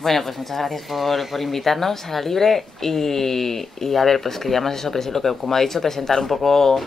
Bueno, pues muchas gracias por, por invitarnos a la Libre y, a ver, pues queríamos eso, lo que, como ha dicho, presentar un poco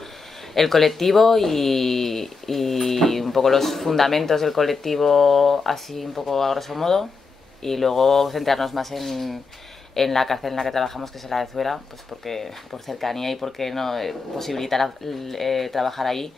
el colectivo y, y, un poco los fundamentos del colectivo así un poco a grosso modo y luego centrarnos más en, en la cárcel en la que trabajamos, que es la de Zuera, pues porque por cercanía y porque no eh, posibilitar eh, trabajar ahí,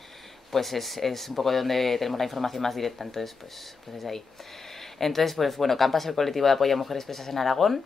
pues es, es, un poco de donde tenemos la información más directa, entonces pues, pues desde ahí. Entonces, pues bueno, Campa es el colectivo de apoyo a mujeres presas en Aragón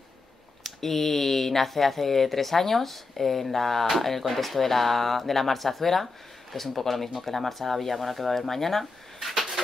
y nace hace tres años en, la, en el contexto de la, de la Marcha Azuera, que es un poco lo mismo que la Marcha Villamona que va a haber mañana.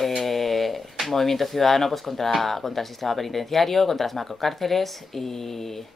Eh, movimiento ciudadano pues contra, contra el sistema penitenciario, contra las macrocárceles y,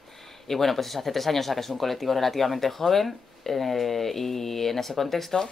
bueno, pues eso hace tres años, o sea que es un colectivo relativamente joven eh, y en ese contexto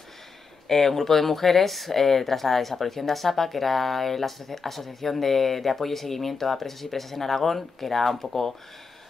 eh, un grupo de mujeres, eh, tras la desaparición de ASAPA, que era la Asociación de, Apoyo y Seguimiento a Presos y Presas en Aragón, que era un poco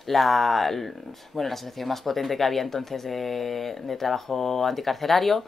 la, bueno, la asociación más potente que había entonces de, trabajo anticarcelario,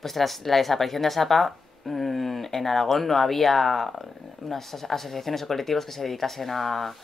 pues tras la desaparición de ASAPA, mm, en Aragón no había unas asociaciones o colectivos que se dedicasen a,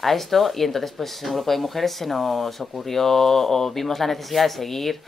a esto y entonces pues un grupo de mujeres se nos ocurrió o vimos la necesidad de seguir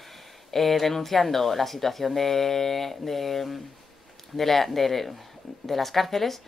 eh, denunciando la situación de, de, las cárceles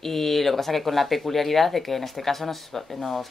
y lo que pasa que con la peculiaridad de que en este caso nos,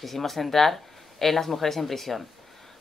quisimos centrar en las mujeres en prisión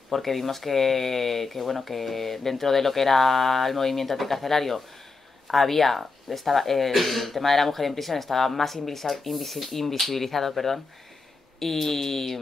porque vimos que, bueno que dentro de lo que era el movimiento anticarcelario había estaba el tema de la mujer en prisión estaba más invisibilizado perdón y,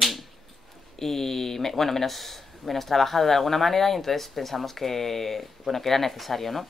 y bueno menos menos trabajado de alguna manera y entonces pensamos que, bueno, que era necesario, ¿no?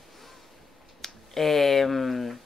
Em,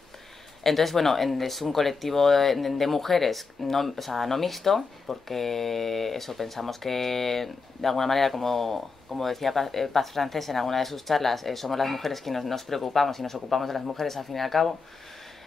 entonces, bueno, es un colectivo de, mujeres, no, o sea, no mixto, porque eso, pensamos que de alguna manera, como, como decía eh, Paz Francés en alguna de sus charlas, eh, somos las mujeres quienes nos, preocupamos y nos ocupamos de las mujeres al fin y al cabo.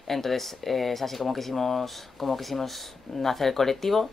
Entonces, eh, es así como quisimos, como quisimos nacer el colectivo.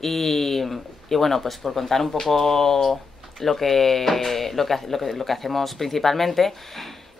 Y, bueno, pues por contar un poco lo que, lo que, lo que, lo que hacemos principalmente,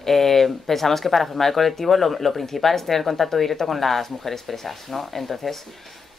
eh, pensamos que para formar el colectivo lo, lo, principal es tener contacto directo con las mujeres presas, ¿no? Entonces,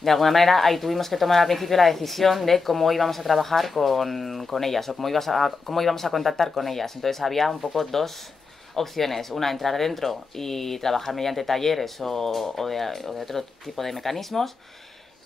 de alguna manera ahí tuvimos que tomar al principio la decisión de cómo íbamos a trabajar con, con ellas o cómo, ibas a, cómo íbamos a contactar con ellas. Entonces había un poco dos opciones, una entrar dentro y trabajar mediante talleres o, o, de, o de otro tipo de mecanismos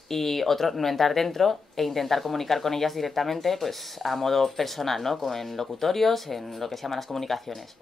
y otro no entrar dentro e intentar comunicar con ellas directamente pues a modo personal, ¿no? como en locutorios, en lo que se llaman las comunicaciones.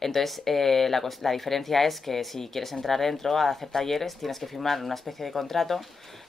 Entonces, eh, la, la, diferencia es que si quieres entrar dentro a hacer talleres, tienes que firmar una especie de contrato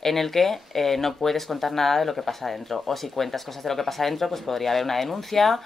en el que eh, no puedes contar nada de lo que pasa dentro. O si cuentas cosas de lo que pasa dentro, pues podría haber una denuncia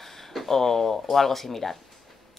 o, o algo similar.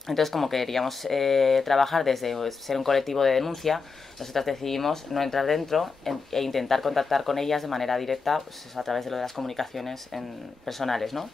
Entonces, como queríamos eh, trabajar desde pues, ser un colectivo de denuncia, nosotras decidimos no entrar dentro e intentar contactar con ellas de manera directa pues, a través de lo de las comunicaciones en, personales, ¿no?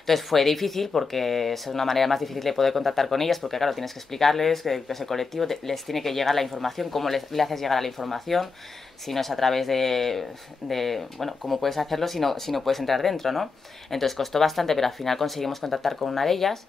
Entonces fue difícil porque es una manera más difícil de poder contactar con ellas porque claro, tienes que explicarles que, ese colectivo les tiene que llegar la información, cómo les, le haces llegar a la información, si no es a través de, de, bueno, cómo puedes hacerlo si no, si no puedes entrar dentro, ¿no? Entonces costó bastante, pero al final conseguimos contactar con una de ellas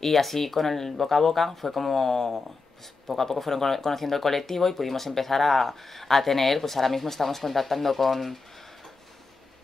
y así con el boca a boca fue como pues, poco a poco fueron conociendo el colectivo y pudimos empezar a, a, tener, pues ahora mismo estamos contactando con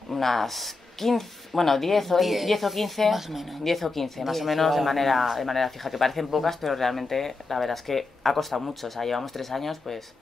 unas 15, bueno, 10 o, 10, o 15, más o menos, 10 o 15, más o menos de manera, de manera fija, que parecen pocas, pero realmente la verdad es que ha costado mucho, o sea, llevamos tres años, pues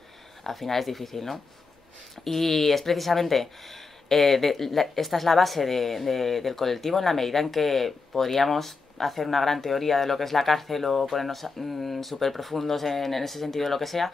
al final es difícil, ¿no? Y es precisamente, eh, esta es la base de, del colectivo en la medida en que podríamos hacer una gran teoría de lo que es la cárcel o ponernos mm, súper profundos en, ese sentido, lo que sea,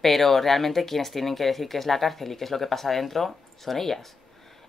pero realmente quienes tienen que decir qué es la cárcel y qué es lo que pasa dentro son ellas.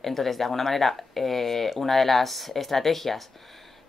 Entonces, de alguna manera, eh, una de las estrategias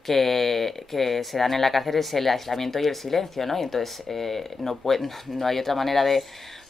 que, se dan en la cárcel es el aislamiento y el silencio, ¿no? Y entonces eh, no, no hay otra manera de,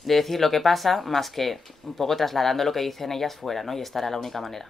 de, decir lo que pasa más que un poco trasladando lo que dicen ellas fuera, ¿no? Y esta era la única manera.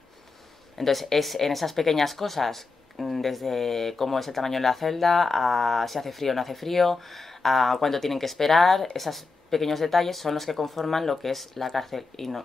Entonces, es en esas pequeñas cosas desde cómo es el tamaño de la celda, a si hace frío o no hace frío, a cuánto tienen que esperar, esos pequeños detalles son los que conforman lo que es la cárcel y no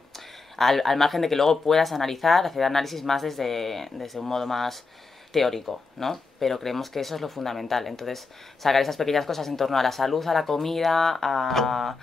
al, margen de que luego puedas analizar, hacer análisis más desde, desde un modo más teórico, ¿no? Pero creemos que eso es lo fundamental. Entonces, sacar esas pequeñas cosas en torno a la salud, a la comida,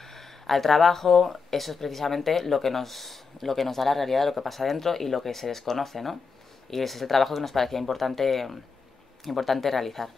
al trabajo, eso es precisamente lo que nos, lo que nos da la realidad de lo que pasa dentro y lo que se desconoce, ¿no? Y ese es el trabajo que nos parecía importante, importante realizar.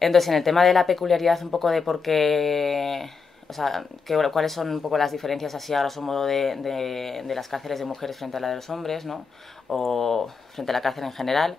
Entonces, en el tema de la peculiaridad, un poco de por qué, o sea, cuáles son un poco las diferencias así a grosso modo de, de, las cárceles de mujeres frente a la de los hombres, ¿no? O frente a la cárcel en general.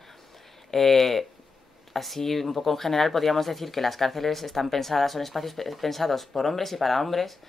Eh, así un poco en general podríamos decir que las cárceles están pensadas, son espacios pensados por hombres y para hombres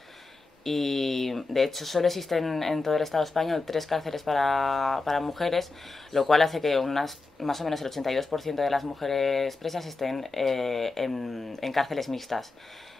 y de hecho solo existen en todo el Estado español tres cárceles para, para mujeres, lo cual hace que unas, más o menos el 82% de las mujeres presas estén eh, en, en, cárceles mixtas.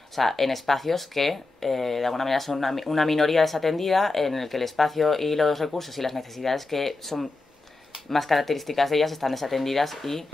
O sea, en espacios que eh, de alguna manera son una, una minoría desatendida, en el que el espacio y los recursos y las necesidades que son más características de ellas están desatendidas y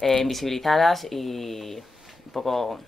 eh, invisibilizadas y un poco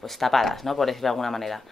pues tapadas, ¿no? por decirlo de alguna manera.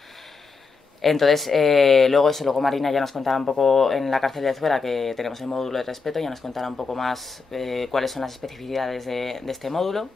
Entonces, eh, luego eso, luego Marina ya nos contará un poco en la cárcel de Zuera que tenemos el módulo de respeto, ya nos contará un poco más eh, cuáles son las especificidades de, este módulo.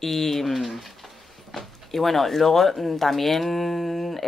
Y, y, bueno, luego mm, también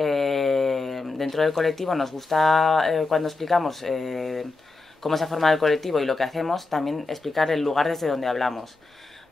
dentro del colectivo nos gusta cuando explicamos cómo se ha formado el colectivo y lo que hacemos, también explicar el lugar desde donde hablamos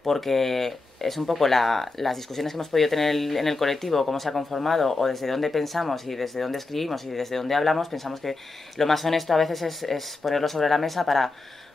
porque es un poco las discusiones que hemos podido tener en el colectivo, cómo se ha conformado, o desde dónde pensamos y desde dónde escribimos y desde dónde hablamos, pensamos que lo más honesto a veces es, es ponerlo sobre la mesa para,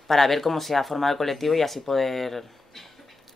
para ver cómo se ha formado el colectivo y así poder,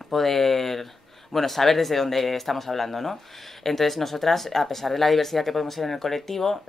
poder bueno, saber desde dónde estamos hablando, ¿no? Entonces, nosotras, a pesar de la diversidad que podemos ser en el colectivo,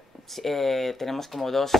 eh, tenemos como dos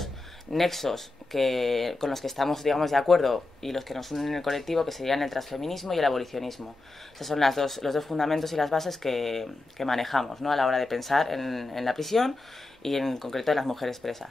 nexos que, con los que estamos, digamos, de acuerdo y los que nos unen en el colectivo, que serían el transfeminismo y el abolicionismo. Esos son los dos fundamentos y las bases que, manejamos ¿no? a la hora de pensar en, la prisión y en concreto en las mujeres presas.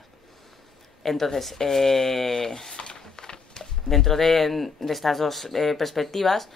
Entonces, eh, dentro de, de, estas dos eh, perspectivas,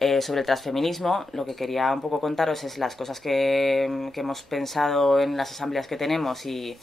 eh, sobre el transfeminismo, lo que quería un poco contaros es las cosas que, hemos pensado en las asambleas que tenemos y,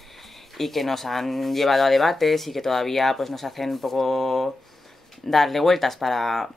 que nos han llevado a debates y que todavía pues nos hacen un poco darle vueltas para,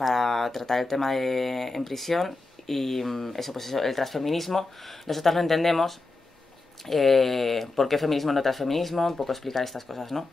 tratar el tema de, en prisión. Y mm, eso pues eso, el transfeminismo. Nosotros lo entendemos eh, por qué feminismo no transfeminismo un poco explicar estas cosas no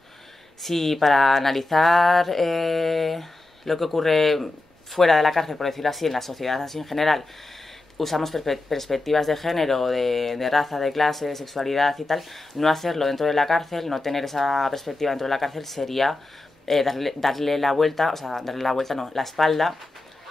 si para analizar eh, lo que ocurre fuera de la cárcel por decirlo así en la sociedad así en general usamos perspectivas de género, de, raza, de clase, de sexualidad y tal, no hacerlo dentro de la cárcel, no tener esa perspectiva dentro de la cárcel sería eh, darle, darle la vuelta, o sea, darle la vuelta, no, la espalda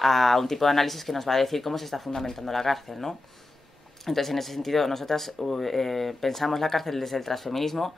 a un tipo de análisis que nos va a decir cómo se está fundamentando la cárcel, ¿no? Entonces, en ese sentido, nosotras eh, pensamos la cárcel desde el transfeminismo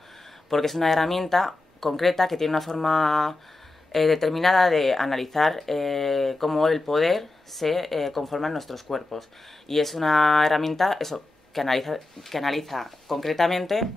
porque es una herramienta concreta que tiene una forma eh, determinada de analizar eh, cómo el poder se eh, conforma en nuestros cuerpos. Y es una herramienta eso, que, analiza, que analiza concretamente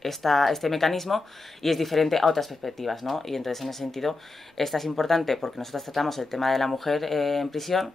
esta, este mecanismo y es diferente a otras perspectivas. ¿no? Y entonces, en ese sentido, esta es importante porque nosotros tratamos el tema de la mujer en prisión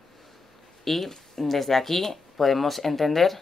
y desde aquí podemos entender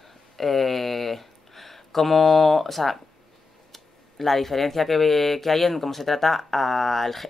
cómo, o sea, la diferencia que, hay en cómo se trata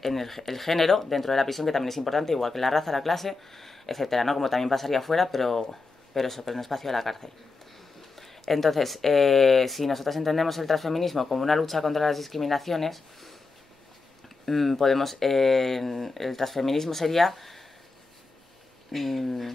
en el, género dentro de la prisión, que también es importante, igual que la raza, la clase, etcétera, ¿no? Como también pasaría afuera, pero, pero eso, pero en el espacio de la cárcel. Entonces, eh, si nosotros entendemos el transfeminismo como una lucha contra las discriminaciones, mmm, podemos, el transfeminismo sería, mmm,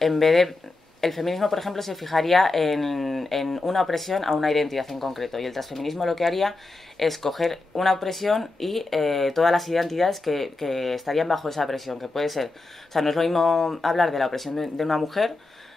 en vez de el feminismo, por ejemplo, se fijaría en, en, una opresión a una identidad en concreto y el transfeminismo lo que haría es coger una opresión y eh, todas las identidades que, que, estarían bajo esa opresión, que puede ser, o sea, no es lo mismo hablar de la opresión de, de una mujer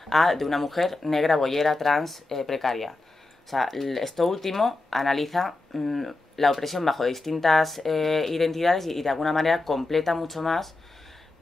a de una mujer negra, boyera, trans, eh, precaria. O sea, esto último analiza mmm, la opresión bajo distintas eh, identidades y, y, de alguna manera completa mucho más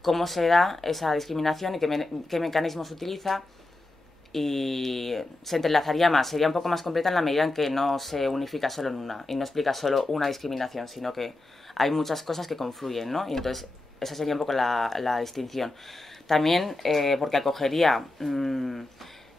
cómo se da esa discriminación y qué, me, qué mecanismos utiliza y se entrelazaría más, sería un poco más completa en la medida en que no se unifica solo en una y no explica solo una discriminación, sino que hay muchas cosas que confluyen, ¿no? Y entonces esa sería un poco la, la distinción. También eh, porque acogería mmm,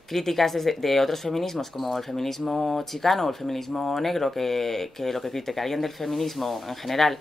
críticas desde, de otros feminismos como el feminismo chicano o el feminismo negro, que, que lo que criticarían del feminismo en general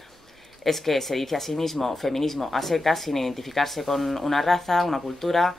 es que se dice a sí mismo feminismo a secas sin identificarse con una raza, una cultura,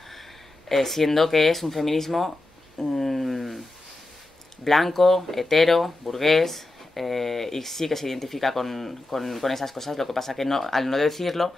eh, siendo que es un feminismo mmm, blanco, hetero, burgués, eh, y sí que se identifica con, con, esas cosas, lo que pasa que no, al no decirlo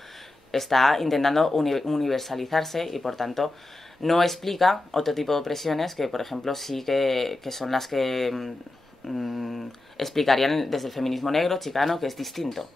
está intentando universalizarse y por tanto no explica otro tipo de opresiones que por ejemplo sí que, que son las que mm, explicarían desde el feminismo negro, chicano, que es distinto.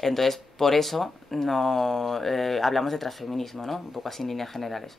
Entonces, por eso no eh, hablamos de transfeminismo, ¿no? Un poco así en líneas generales.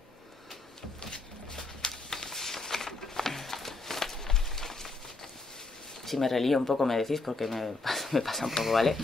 Si me relío un poco me decís porque me pasa, un poco, ¿vale?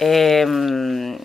Em,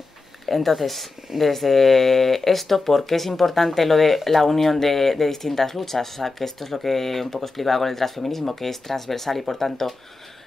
entonces, desde esto, ¿por qué es importante lo de la unión de, distintas luchas? O sea, que esto es lo que un poco explicaba con el transfeminismo, que es transversal y por tanto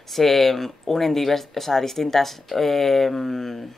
se unen divers, o sea, distintas, em,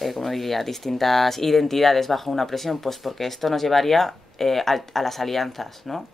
eh, como diría, distintas identidades bajo una presión, pues porque esto nos llevaría eh, a, las alianzas, ¿no?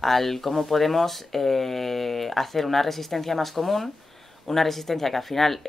Al cómo podemos eh, hacer una resistencia más común, una resistencia que al final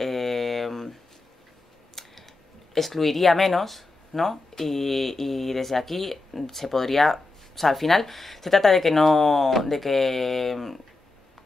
excluiría menos, ¿no? Y, desde aquí se podría, o sea, al final se trata de que no, de que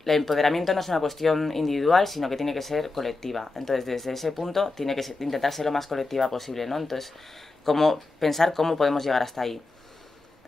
el empoderamiento no es una cuestión individual, sino que tiene que ser colectiva. Entonces, desde ese punto, tiene que intentar ser lo más colectiva posible, ¿no? Entonces, cómo pensar cómo podemos llegar hasta ahí.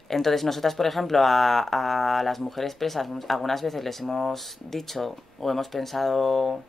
Entonces, nosotras, por ejemplo, a, a las mujeres presas, algunas veces les hemos dicho o hemos pensado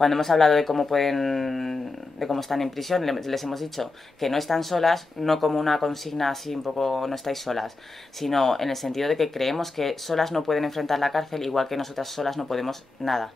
cuando hemos hablado de cómo pueden, de cómo están en prisión, les hemos dicho que no están solas, no como una consigna así un poco no estáis solas, sino en el sentido de que creemos que solas no pueden enfrentar la cárcel igual que nosotras solas no podemos nada.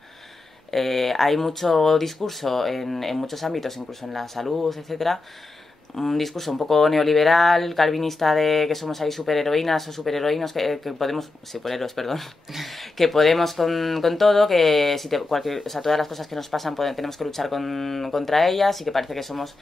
Eh, hay mucho discurso en, en muchos ámbitos, incluso en la salud, etcétera, un discurso un poco neoliberal, calvinista de que somos ahí superheroínas o superheroínos, que, que podemos, superhéroes, perdón, que podemos con, con todo, que si cualquier, o sea, todas las cosas que nos pasan tenemos que luchar con, contra ellas y que parece que somos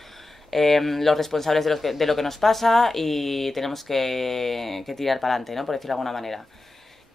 em, los responsables de lo, que, de lo que nos pasa y tenemos que, tirar para adelante, ¿no? por decirlo de alguna manera.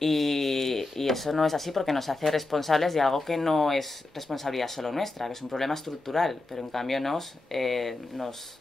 Y, eso no es así porque nos hace responsables de algo que no es responsabilidad solo nuestra, que es un problema estructural, pero en cambio nos, eh, nos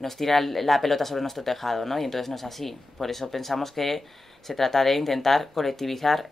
nos tira la pelota sobre nuestro tejado, ¿no? Y entonces no es así. Por eso pensamos que se trata de intentar colectivizar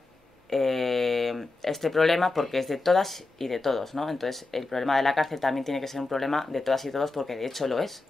eh, este problema porque es de todas y de todos, ¿no? Entonces el problema de la cárcel también tiene que ser un problema de todas y todos porque de hecho lo es.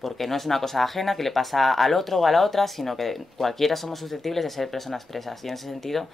Porque no es una cosa ajena que le pasa al otro o a la otra, sino que cualquiera somos susceptibles de ser personas presas. Y en ese sentido,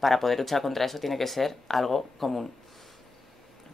para poder luchar contra eso tiene que ser algo común.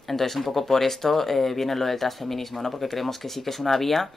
Entonces, un poco por esto eh, viene lo del transfeminismo, ¿no? porque creemos que sí que es una vía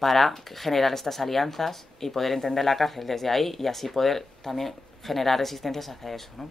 para generar estas alianzas y poder entender la cárcel desde ahí y así poder también generar resistencias hacia eso. ¿no?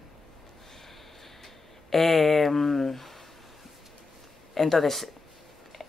Em, entonces,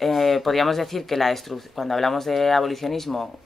eh, podríamos decir que la cuando hablamos de abolicionismo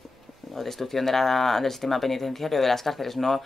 o destrucción de la, del sistema penitenciario, de las cárceles, no,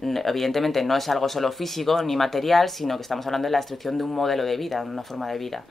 evidentemente no es algo solo físico ni material, sino que estamos hablando de la destrucción de un modelo de vida, una forma de vida.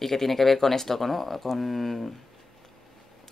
Y que tiene que ver con esto, ¿no? con,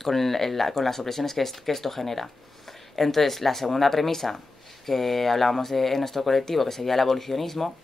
con, con, las opresiones que, esto genera. Entonces, la segunda premisa que hablábamos en nuestro colectivo, que sería el abolicionismo,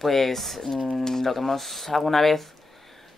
pues mm, lo que hemos alguna vez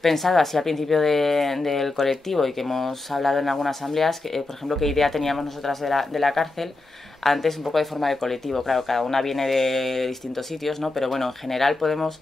pensado así al principio del colectivo y que hemos hablado en algunas asambleas, eh, por ejemplo, qué idea teníamos nosotras de la, de la cárcel, antes un poco de forma de colectivo, claro, cada una viene de distintos sitios, ¿no? Pero bueno, en general podemos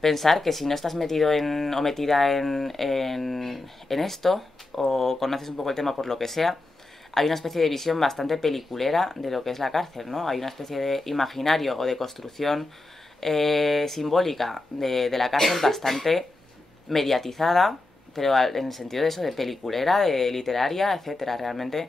pensar que si no estás metido en, o metida en, esto, o conoces un poco el tema por lo que sea, hay una especie de visión bastante peliculera de lo que es la cárcel, ¿no? Hay una especie de imaginario o de construcción eh, simbólica de, de la cárcel bastante mediatizada, pero en el sentido de eso, de peliculera, de literaria, etcétera. Realmente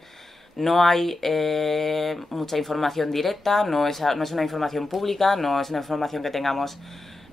no hay eh, mucha información directa, no es, no es una información pública, no es una información que tengamos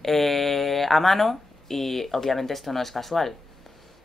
eh, a mano y obviamente esto no es casual.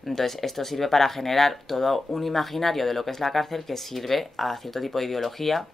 Entonces, esto sirve para generar todo un imaginario de lo que es la cárcel que sirve a cierto tipo de ideología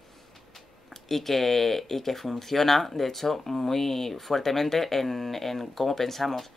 y que, y que funciona, de hecho, muy fuertemente en, en cómo pensamos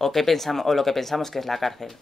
o, qué pensamos, o lo que pensamos que es la cárcel.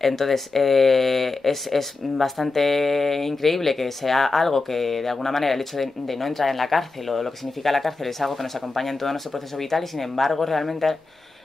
Entonces, eh, es, es, bastante increíble que sea algo que, de alguna manera, el hecho de, no entrar en la cárcel o lo que significa la cárcel es algo que nos acompaña en todo nuestro proceso vital y, sin embargo, realmente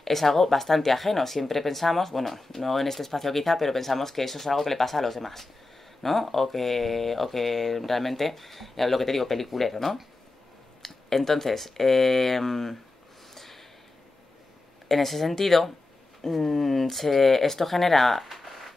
es algo bastante ajeno. Siempre pensamos, bueno, no en este espacio quizá, pero pensamos que eso es algo que le pasa a los demás. ¿no? O que, o que realmente, lo que te digo, peliculero, ¿no? Entonces, em, en ese sentido, mm, esto genera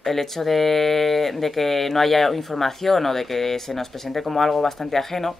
el hecho de, que no haya información o de que se nos presente como algo bastante ajeno,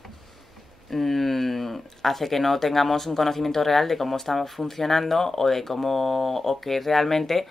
mm, hace que no tengamos un conocimiento real de cómo estamos funcionando o de cómo o que realmente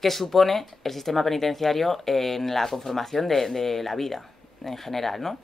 qué supone el sistema penitenciario en la conformación de, de la vida en general, ¿no?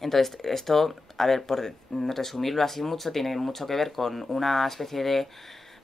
Entonces, esto, a ver, por resumirlo así mucho, tiene mucho que ver con una especie de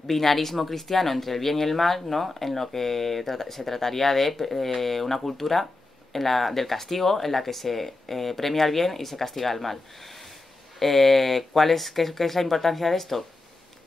binarismo cristiano entre el bien y el mal, ¿no? En lo que se trataría de eh, una cultura en la, del castigo, en la que se eh, premia el bien y se castiga el mal. Eh, ¿cuál es, qué, es la importancia de esto?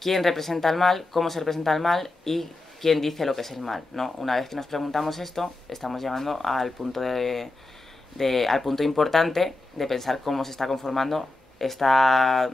¿Quién representa el mal? ¿Cómo se representa el mal? Y quién dice lo que es el mal, ¿no? Una vez que nos preguntamos esto, estamos llegando al punto de, al punto importante de pensar cómo se está conformando esta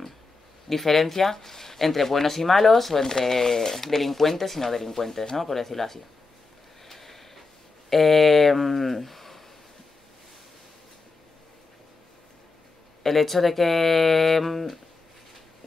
diferencia entre buenos y malos o entre delincuentes y no delincuentes, ¿no? por decirlo así. Em, el hecho de que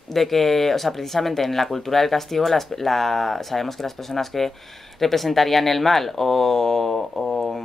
de que, o sea, precisamente en la cultura del castigo sabemos que las personas que representarían el mal o, o,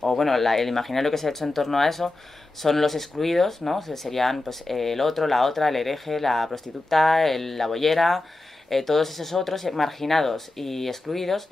bueno, el imaginario que se ha hecho en torno a eso son los excluidos, ¿no? Serían pues el otro, la otra, el hereje, la prostituta, la boyera, eh, todos esos otros marginados y excluidos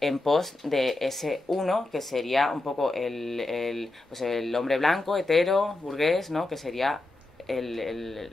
en pos de ese uno que sería un poco el, el, pues el hombre blanco, hetero, burgués, ¿no? Que sería el,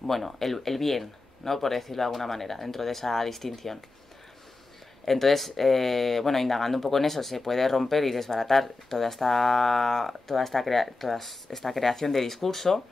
bueno, el, el bien, ¿no? Por decirlo de alguna manera, dentro de esa distinción. Entonces, eh, bueno, indagando un poco en eso, se puede romper y desbaratar toda esta, toda esta, toda esta creación de discurso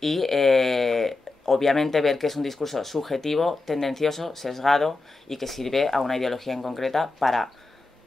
y eh, obviamente ver que es un discurso subjetivo, tendencioso, sesgado y que sirve a una ideología en concreta para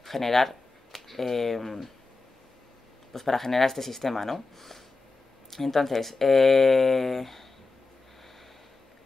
generar, eh, pues para generar este sistema, ¿no? Entonces, el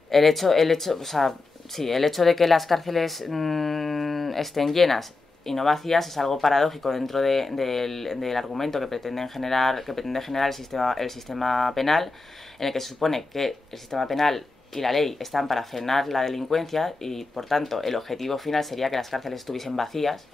hecho, el hecho, o sea, sí, el hecho de que las cárceles mm, estén llenas y no vacías es algo paradójico dentro del, argumento que pretenden generar, que pretende generar el sistema, el sistema penal, en el que se supone que el sistema penal y la ley están para frenar la delincuencia y, por tanto, el objetivo final sería que las cárceles estuviesen vacías.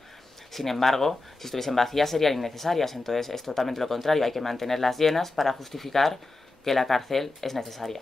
Sin embargo, si estuviesen vacías serían innecesarias, entonces es totalmente lo contrario, hay que mantenerlas llenas para justificar que la cárcel es necesaria.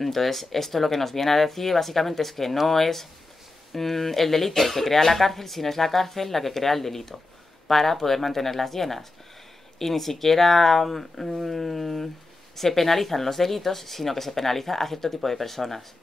Entonces, esto lo que nos viene a decir básicamente es que no es mm, el delito el que crea la cárcel, sino es la cárcel la que crea el delito, para poder mantenerlas llenas. Y ni siquiera mm, se penalizan los delitos, sino que se penaliza a cierto tipo de personas.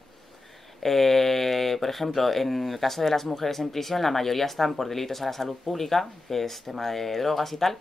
Eh, por ejemplo, en el caso de las mujeres en prisión, la mayoría están por delitos a la salud pública, que es tema de drogas y tal.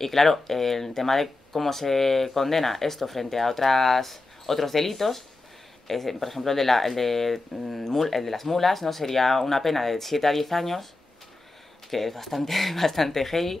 Y claro, el tema de cómo se condena esto frente a otras, otros delitos, por ejemplo, el de, la, el, de, mm, el de las mulas, ¿no? Sería una pena de 7 a 10 años, que es bastante, bastante heavy,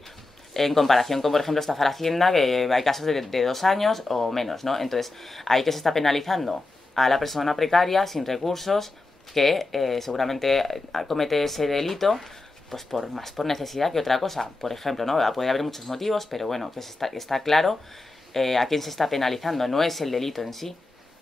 en comparación con, por ejemplo, estafar Hacienda, que hay casos de, de dos años o menos, ¿no? Entonces, ahí que se está penalizando a la persona precaria, sin recursos, que eh, seguramente comete ese delito, pues por más por necesidad que otra cosa. Por ejemplo, ¿no? Puede haber muchos motivos, pero bueno, que está, está claro eh, a quién se está penalizando, no es el delito en sí,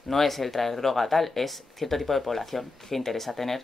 no es el traer droga tal, es cierto tipo de población que interesa tener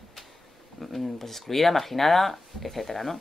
mm, pues excluida, marginada, etcétera, ¿no?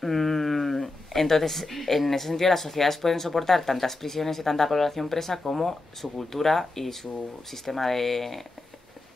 Mm, entonces, en ese sentido, las sociedades pueden soportar tantas prisiones y tanta población presa como su cultura y su sistema de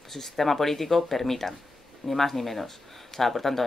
su sistema político permitan, ni más ni menos. O sea, por tanto,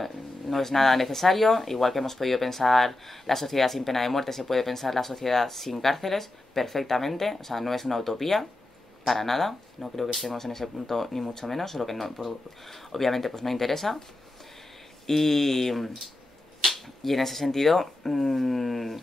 no es nada necesario, igual que hemos podido pensar la sociedad sin pena de muerte, se puede pensar la sociedad sin cárceles perfectamente, o sea, no es una utopía, para nada, no creo que estemos en ese punto ni mucho menos, solo que no, obviamente pues no interesa. Y, y en ese sentido, mmm,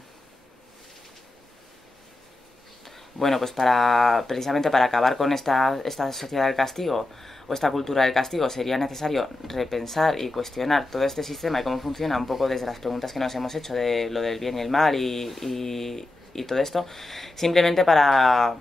bueno, pues para precisamente para acabar con esta, esta sociedad del castigo esta cultura del castigo sería necesario repensar y cuestionar todo este sistema y cómo funciona un poco desde las preguntas que nos hemos hecho de lo del bien y el mal y, y, todo esto, simplemente para,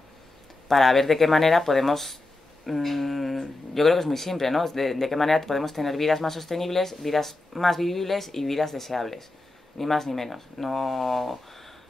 para ver de qué manera podemos mm, yo creo que es muy simple, ¿no? De, de, qué manera podemos tener vidas más sostenibles, vidas más vivibles y vidas deseables. ni más ni menos. No,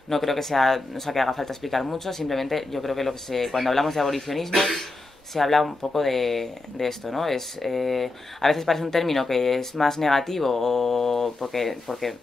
no creo que sea, o sea, que haga falta explicar mucho, simplemente yo creo que lo que se, cuando hablamos de abolicionismo se habla un poco de, de esto, ¿no? Es, eh, a veces parece un término que es más negativo o porque, porque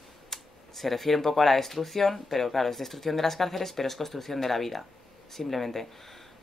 se refiere un poco a la destrucción, pero claro, es destrucción de las cárceles, pero es construcción de la vida, simplemente.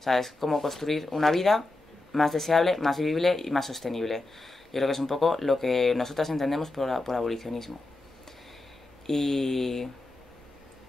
O sea, es como construir una vida más deseable, más vivible y más sostenible. Yo creo que es un poco lo que nosotras entendemos por, por abolicionismo. Y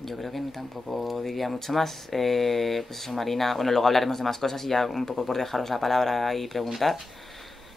yo creo que tampoco diría mucho más. Eh, pues eso, Marina, bueno, luego hablaremos de más cosas y ya un poco por dejaros la palabra y preguntar.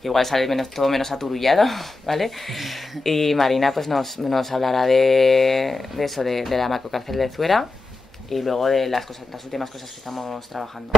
igual sale menos, todo menos aturullado, ¿vale? Y Marina pues nos, nos hablará de, de eso, de, de la macrocárcel de Zuera y luego de las, cosas, las últimas cosas que estamos trabajando.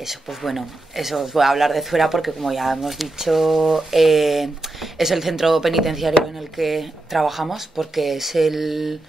Eso, pues bueno, eso os voy a hablar de Zuera porque como ya hemos dicho, eh, es el centro penitenciario en el que trabajamos porque es el,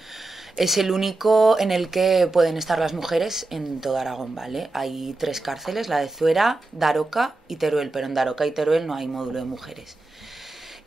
es el único en el que pueden estar las mujeres en todo Aragón, ¿vale? Hay tres cárceles, la de Zuera, Daroca y Teruel, pero en Daroca y Teruel no hay módulo de mujeres.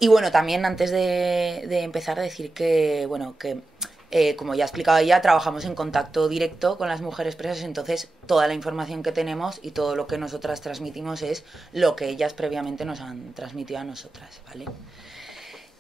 Y bueno, también antes de, de empezar decir que, bueno, que eh, como ya ha explicado ella, trabajamos en contacto directo con las mujeres presas, entonces toda la información que tenemos y todo lo que nosotras transmitimos es lo que ellas previamente nos han transmitido a nosotras, ¿vale?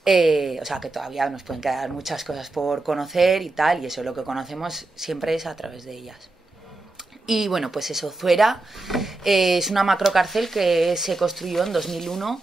Eh, o sea que todavía nos pueden quedar muchas cosas por conocer y tal, y eso lo que conocemos siempre es a través de ellas. Y bueno, pues eso, Zuera eh, es una macrocárcel que se construyó en 2001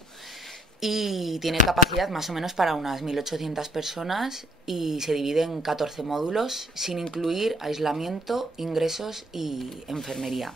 y tiene capacidad más o menos para unas 1.800 personas y se divide en 14 módulos, sin incluir aislamiento, ingresos y enfermería.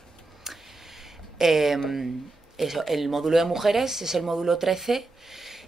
Em, eso, el módulo de mujeres es el módulo 13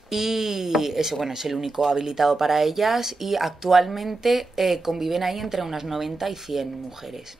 y eso, bueno, es el único habilitado para ellas y actualmente eh, conviven ahí entre unas 90 y 100 mujeres.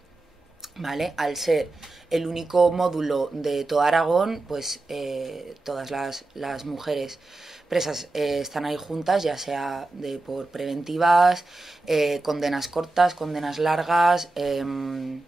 ¿Vale? Al ser el único módulo de todo Aragón, pues eh, todas las, las, mujeres presas eh, están ahí juntas, ya sea de por preventivas, eh, condenas cortas, condenas largas, em,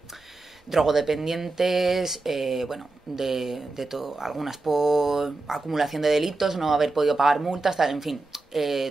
drogodependientes, eh, bueno, de, de todo, algunas por acumulación de delitos, no haber podido pagar multas, tal, en fin,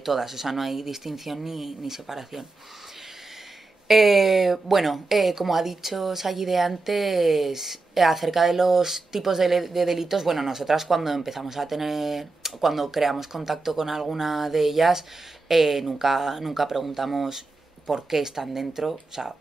todas, o sea, no hay distinción ni, ni separación. Eh, bueno, eh, como ha dicho Salli de antes, eh, acerca de los tipos de, de, delitos, bueno, nosotras cuando empezamos a tener, cuando creamos contacto con alguna de ellas, eh, nunca, nunca preguntamos por qué están dentro, o sea,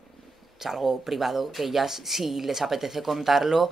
es algo privado, que ellas, si les apetece contarlo,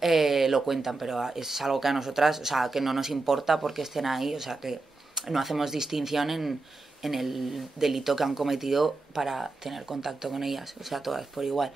eh, lo cuentan, pero es algo que a nosotras, o sea, que no nos importa porque estén ahí, o sea, que no hacemos distinción en en el delito que han cometido para tener contacto con ellas, o sea, todas por igual.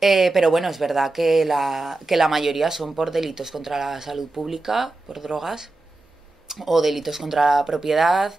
Eh, pero bueno, es verdad que la, que la mayoría son por delitos contra la salud pública, por drogas, o delitos contra la propiedad,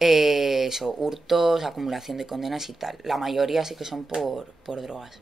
eh, eso, hurtos, acumulación de condenas y tal. La mayoría sí que son por, por drogas.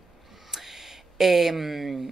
Eh,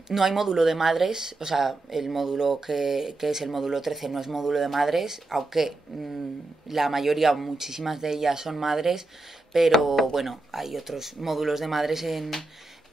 no hay módulo de madres, o sea, el módulo que, es el módulo 13 no es módulo de madres, aunque mmm, la mayoría, muchísimas de ellas son madres, pero bueno, hay otros módulos de madres en,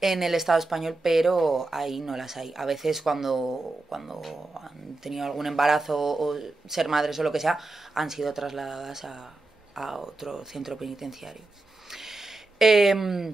en el Estado español, pero ahí no las hay. A veces cuando, cuando han tenido algún embarazo o ser madres o lo que sea, han sido trasladadas a, otro centro penitenciario. Eh,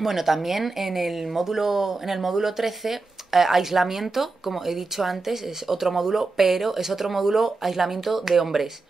bueno, también en el módulo, en el módulo 13, eh, aislamiento, como he dicho antes, es otro módulo, pero es otro módulo aislamiento de hombres.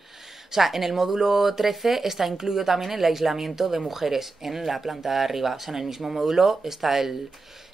O sea, en el módulo 13 está incluido también el aislamiento de mujeres en la planta de arriba. O sea, en el mismo módulo está el,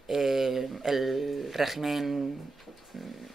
eh, el régimen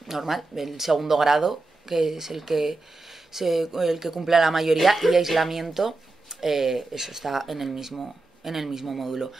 normal, el segundo grado, que es el que, se, el que cumple la mayoría, y aislamiento, eh, eso está en el mismo, en el mismo módulo.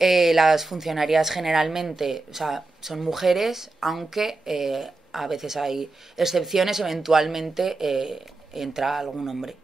Eh, las funcionarias generalmente o sea, son mujeres, aunque eh, a veces hay excepciones, eventualmente eh, entra algún hombre.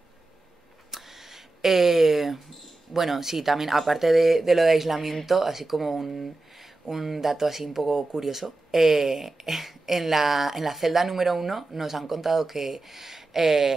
Bueno, sí, también aparte de, de, lo de aislamiento, así como un, un dato así un poco curioso, en la, en, la, celda número uno nos han contado que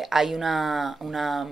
hay una, una,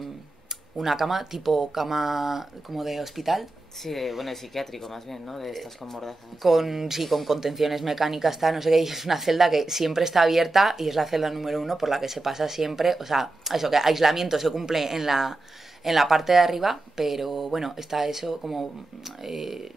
una cama tipo cama como de hospital, Sí, de, bueno, psiquiátrico más bien, ¿no? De estas con mordazas. Con, sí, con contenciones mecánicas, tal, no sé qué, y es una celda que siempre está abierta y es la celda número uno por la que se pasa siempre, o sea, eso, que aislamiento se cumple en la, en la parte de arriba, pero bueno, está eso como, eh,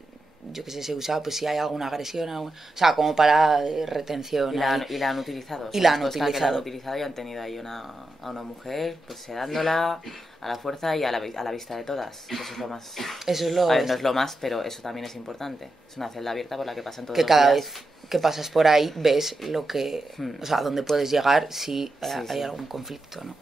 yo que sé, se usa pues si hay alguna agresión, o sea, como para eh, retención. Y la, han, y la han utilizado. Y la han utilizado. utilizado. la han utilizado y han tenido ahí una, a una mujer, pues sedándola a la fuerza y a la, a la vista de todas. Eso es lo más... Eso es lo A ver, no es lo más, pero eso también es importante. Es una celda abierta por la que pasan todos que los cada días. vez que pasas por ahí ves lo que, Hmm. o sea, dónde puedes llegar si eh, Sí, hay sí. algún conflicto, ¿no?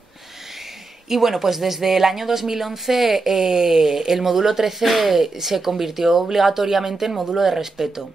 Y bueno, pues desde el año 2011 eh, el módulo 13 se convirtió obligatoriamente en módulo de respeto.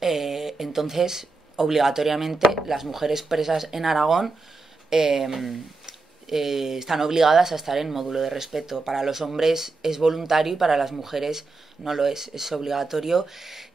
Eh, entonces, obligatoriamente, las mujeres presas en Aragón eh, eh, están obligadas a estar en módulo de respeto. Para los hombres es voluntario y para las mujeres no lo es, es obligatorio.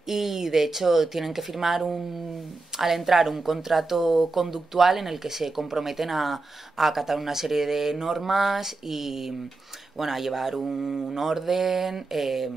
Y de hecho tienen que firmar un, al entrar un contrato conductual en el que se comprometen a, a acatar una serie de normas y bueno, a llevar un orden. eh,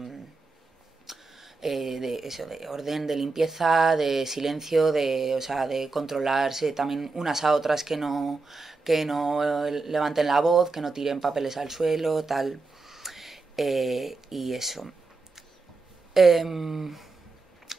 eh, de eso, de orden, de limpieza, de silencio, de, o sea, de controlarse también unas a otras que no, que no levanten la voz, que no tiren papeles al suelo, tal. Eh, y eso. Em,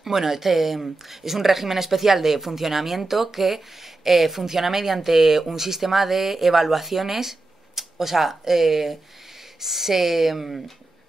bueno, este es un régimen especial de funcionamiento que eh, funciona mediante un sistema de evaluaciones, o sea, eh, se,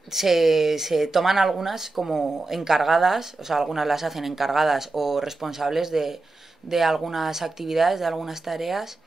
se, se toman algunas como encargadas, o sea, algunas las hacen encargadas o responsables de, de algunas actividades, de algunas tareas,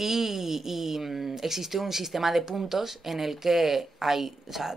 y, y, mm, existe un sistema de puntos en el que hay, o sea,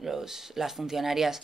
los, las funcionarias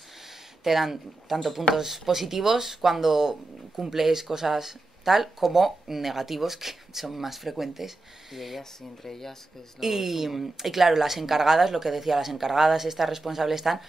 te dan tanto puntos positivos cuando cumples cosas tal como negativos que son más frecuentes Y ellas, y entre ellas, que es lo y, sumo. y claro las encargadas lo que decía las encargadas estas responsables están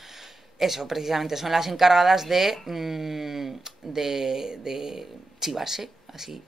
eso precisamente son las encargadas de mm, de, de chivarse así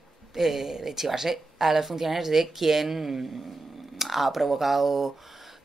de chivarse a los funcionarios de quién ha provocado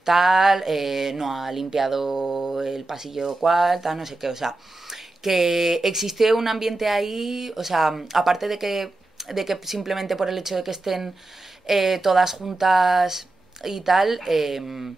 tal, eh, no ha limpiado el pasillo cual, tal, no sé qué, o sea, que existe un ambiente ahí, o sea, aparte de que, de que simplemente por el hecho de que estén eh, todas juntas y tal, eh,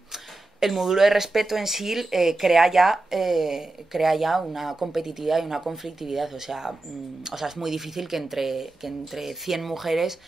el módulo de respeto en sí eh, crea, ya, eh, crea ya una competitividad y una conflictividad, o sea, mm, o sea es muy difícil que entre, que entre 100 mujeres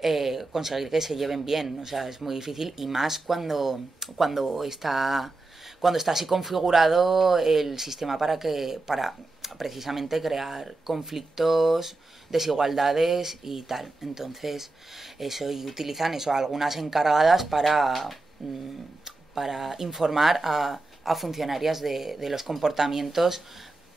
eh, conseguir que se lleven bien. O sea, es muy difícil y más cuando, cuando está cuando está así configurado el sistema para que para precisamente crear conflictos, desigualdades y tal. Entonces, eso y utilizan eso algunas encargadas para mm, para informar a, funcionarias de, los comportamientos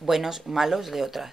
buenos, malos de otras.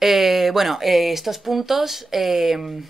Eh, bueno, eh, estos puntos eh,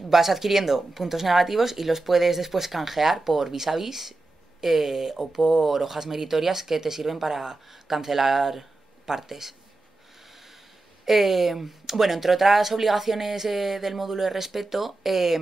vas adquiriendo puntos negativos y los puedes después canjear por vis a vis o por hojas meritorias que te sirven para cancelar partes. Eh, bueno, entre otras obligaciones eh, del módulo de respeto eh,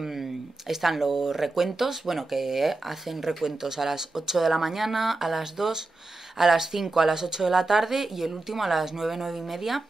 están los recuentos, bueno, que hacen recuentos a las 8 de la mañana, a las 2, a las 5, a las 8 de la tarde y el último a las 9, 9 y media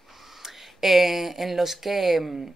en los que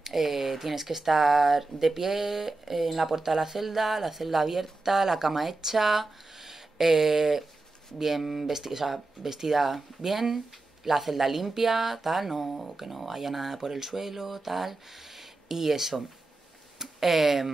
tienes que estar de pie en la puerta de la celda, la celda abierta, la cama hecha, bien vestida, o sea, vestida bien, la celda limpia, tal, no, que no haya nada por el suelo, tal, y eso. Eh,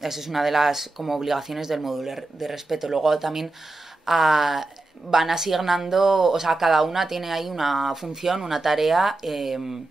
eso es una de las como obligaciones del módulo de respeto. Luego también ah, van asignando, o sea, cada una tiene ahí una función, una tarea eh,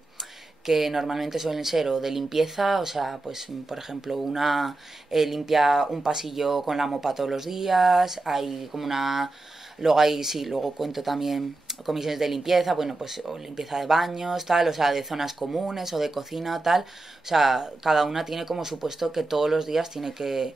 que normalmente suelen ser o de limpieza, o sea, pues por ejemplo, una eh, limpia un pasillo con la mopa todos los días, hay como una luego hay sí, luego cuento también comisiones de limpieza, bueno, pues o limpieza de baños, tal, o sea, de zonas comunes o de cocina, tal, o sea, cada una tiene como supuesto que todos los días tiene que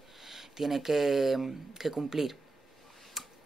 tiene que, cumplir.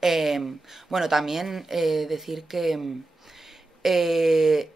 Eh, bueno, también eh, decir que eh,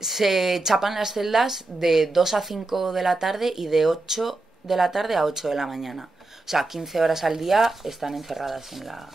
se chapan las celdas de 2 a 5 de la tarde y de 8 de la tarde a 8 de la mañana. O sea, 15 horas al día están encerradas en, la,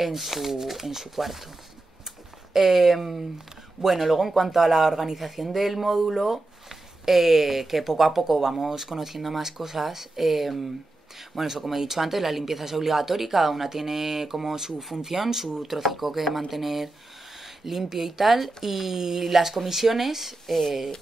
en, su, en su cuarto. Eh, bueno, luego en cuanto a la organización del módulo, eh, que poco a poco vamos conociendo más cosas, eh, Bueno, eso como he dicho antes, la limpieza es obligatoria cada una tiene como su función, su trocico que mantener limpio y tal. Y las comisiones eh,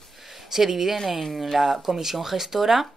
se dividen en la comisión gestora,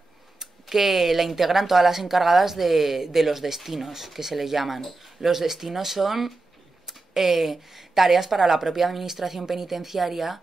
que la integran todas las encargadas de, de los destinos, que se les llaman. Los destinos son eh, tareas para la propia administración penitenciaria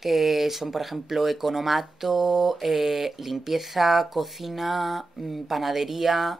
que son, por ejemplo, economato, eh, limpieza, cocina, mm, panadería,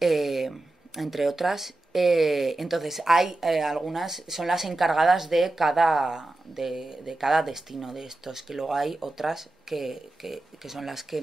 eh, entre otras. Eh, entonces, hay algunas, son las encargadas de cada, de, cada destino de estos, que luego hay otras que, que, son las que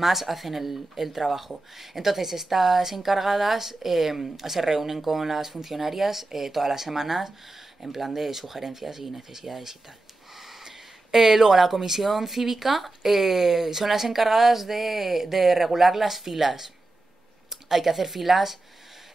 más hacen el, trabajo. Entonces, estas encargadas se reúnen con las funcionarias todas las semanas en plan de sugerencias y necesidades y tal. Eh, luego, la comisión cívica eh, son las encargadas de, regular las filas. Hay que hacer filas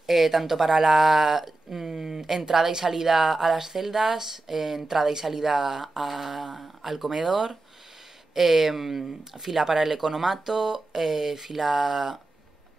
eh, tanto para la mm, entrada y salida a las celdas, entrada y salida al comedor, em, fila para el economato, fila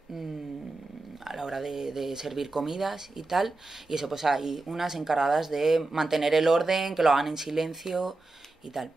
mm, a la hora de, servir comidas y tal. Y eso, pues hay unas encargadas de mantener el orden, que lo hagan en silencio y tal.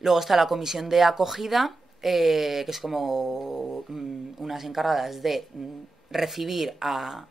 Luego está la comisión de acogida, eh, que es como mm, unas encargadas de mm, recibir a,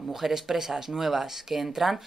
mujeres presas nuevas que entran.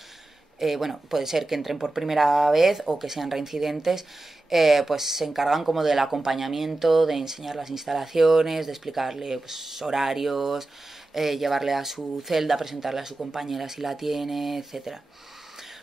Eh, bueno, puede ser que entren por primera vez o que sean reincidentes, eh, pues se encargan como del acompañamiento, de enseñar las instalaciones, de explicarle pues, horarios, llevarle a su celda, presentarle a su compañera si la tiene, etcétera.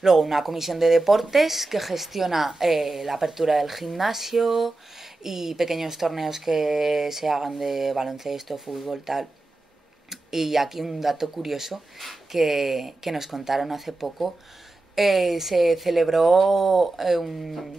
Luego una comisión de deportes que gestiona eh, la apertura del gimnasio y pequeños torneos que se hagan de baloncesto, fútbol, tal. Y aquí un dato curioso que, nos contaron hace poco. Eh, se celebró eh, un,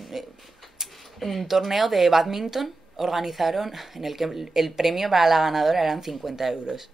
un torneo de badminton organizaron en el que el premio para la ganadora eran 50 euros.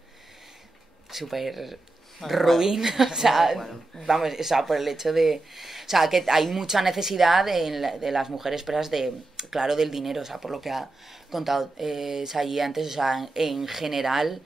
Súper ruin, o sea, vamos, o sea, por el hecho de, o sea, que hay mucha necesidad de, de, las mujeres presas de, claro, del dinero, o sea, por lo que ha contado eh, antes, o sea, en general,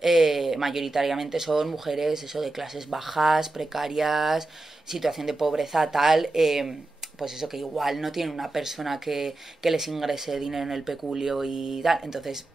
eh, mayoritariamente son mujeres, eso, de clases bajas, precarias, situación de pobreza, tal, eh, pues eso, que igual no tienen una persona que, que les ingrese dinero en el peculio y tal, entonces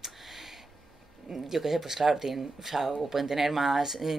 yo qué sé, pues claro, tienen, o, sea, o pueden tener más eh,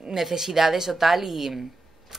necesidades o tal y,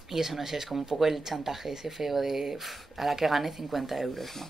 y, eso no sé, es como un poco el chantaje ese feo de a la que gane 50 euros, ¿no?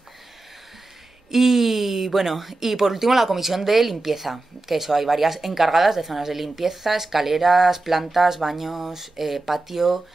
Y bueno, y por último la comisión de limpieza, que eso hay varias encargadas de zonas de limpieza, escaleras, plantas, baños, eh, patio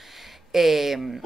eh,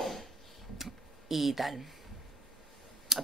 y tal.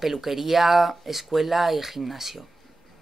Peluquería, escuela y gimnasio,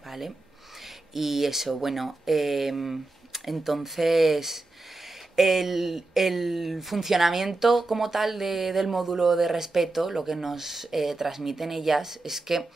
¿vale? Y eso, bueno, em, entonces el, funcionamiento como tal del módulo de respeto, lo que nos eh, transmiten ellas es que,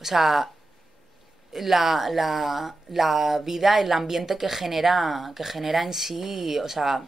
o sea, la, la, la, vida, el ambiente que genera, que genera en sí, o sea,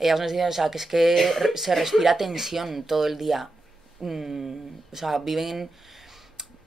ellas nos dicen, o sea, que es que se respira tensión todo el día. Mm, o sea, viven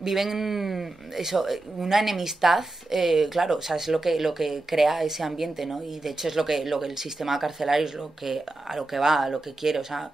viven eso, una enemistad, eh, claro, o sea, es lo que, lo que crea ese ambiente, ¿no? Y de hecho es lo que, lo que el sistema carcelario es lo que, a lo que va, a lo que quiere, o sea,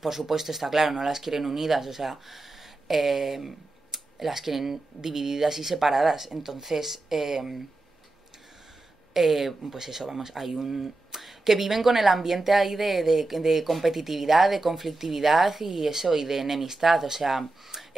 por supuesto está claro, no las quieren unidas, o sea, eh, las quieren divididas y separadas, entonces, eh, pues eso, vamos, hay un... que viven con el ambiente ahí de, de, competitividad, de conflictividad y eso, y de enemistad, o sea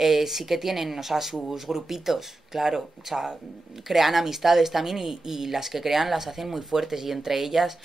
eh, sí que tienen, o sea, sus grupitos, claro, o sea, crean amistades también y, las que crean las hacen muy fuertes y entre ellas,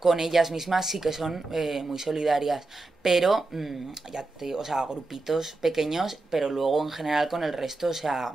con ellas mismas sí que son eh, muy solidarias, pero, mm, ya o sea, grupitos pequeños, pero luego en general con el resto, o sea,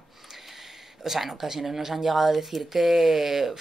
o sea, en ocasiones nos han llegado a decir que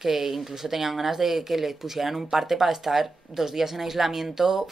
que incluso tenían ganas de que les pusieran un parte para estar dos días en aislamiento,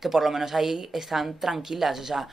que por lo menos ahí están tranquilas, o sea,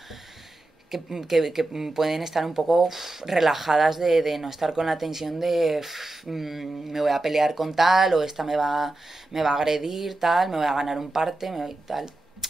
que, pueden estar un poco relajadas de, no estar con la tensión de mm, me voy a pelear con tal o esta me va, me va a agredir, tal, me voy a ganar un parte, me tal.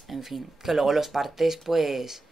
En fin, que luego los partes, pues,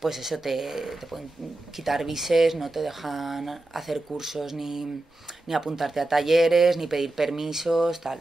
pues eso, te, te pueden quitar vises, no te dejan hacer cursos ni, ni apuntarte a talleres, ni pedir permisos, tal.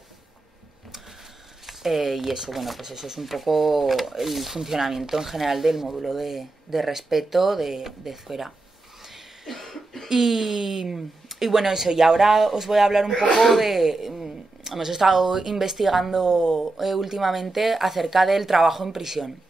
Eh, y eso, bueno, pues eso es un poco el funcionamiento en general del módulo de, respeto de, de Zuera. Y, y, bueno, eso, y ahora os voy a hablar un poco de... Mm, hemos estado investigando eh, últimamente acerca del trabajo en prisión.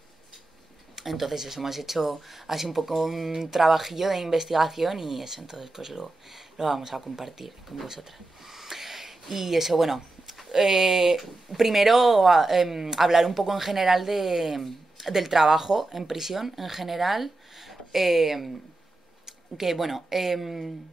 Entonces eso, hemos hecho así un poco un trabajillo de investigación y eso, entonces pues lo, lo vamos a compartir con vosotras. Y eso, bueno, eh, primero em, hablar un poco en general de, del trabajo en prisión, en general. Em, que bueno, em,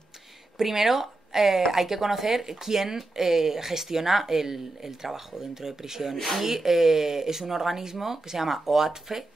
primero eh, hay que conocer quién eh, gestiona el, el, trabajo dentro de prisión. Y es un organismo que se llama OATFE,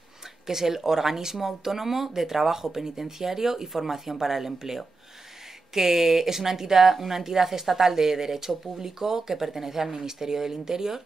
que es el Organismo Autónomo de Trabajo Penitenciario y Formación para el Empleo, que es una entidad, una entidad estatal de derecho público que pertenece al Ministerio del Interior.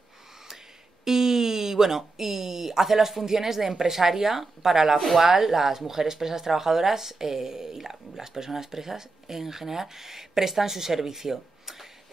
Y bueno, y hace las funciones de empresaria para la cual las mujeres presas trabajadoras eh, y las personas presas en general prestan su servicio.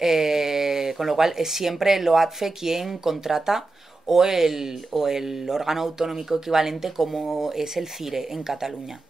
Eh, con lo cual es siempre el OATFE quien contrata o el, o el órgano autonómico equivalente como es el CIRE en Cataluña.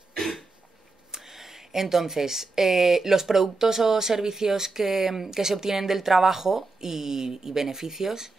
Entonces, eh, los productos o servicios que, se obtienen del trabajo y, beneficios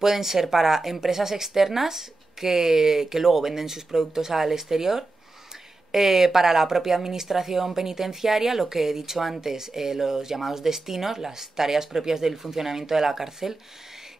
pueden ser para empresas externas que, luego venden sus productos al exterior, eh, para la propia administración penitenciaria, lo que he dicho antes, eh, los llamados destinos, las tareas propias del funcionamiento de la cárcel,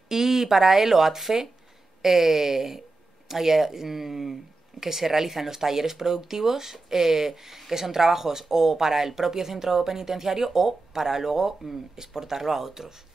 y para el OATFE, eh, mm, que se realizan los talleres productivos, eh, que son trabajos o para el propio centro penitenciario o para luego mm, exportarlo a otros.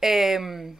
Em,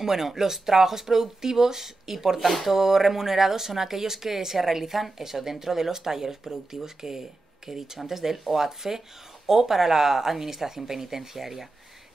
bueno, los trabajos productivos y por tanto remunerados son aquellos que se realizan eso dentro de los talleres productivos que, he dicho antes del OADFE o para la administración penitenciaria.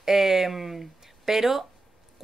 Em, pero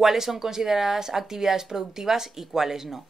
cuáles son consideradas actividades productivas y cuáles no.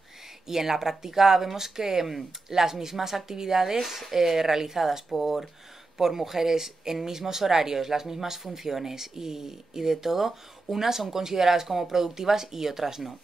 Y en la práctica vemos que mm, las mismas actividades eh, realizadas por, por mujeres en mismos horarios, las mismas funciones y, y, de todo, unas son consideradas como productivas y otras no.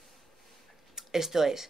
Esto es,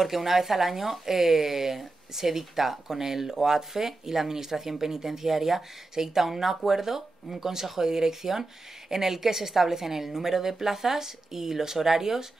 porque una vez al año eh, se dicta con el OADFE y la Administración Penitenciaria, se dicta un acuerdo, un consejo de dirección, en el que se establecen el número de plazas y los horarios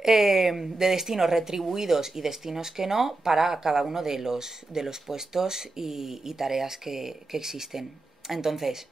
eh, de destinos retribuidos y destinos que no para cada uno de los, de los puestos y, tareas que, existen. Entonces,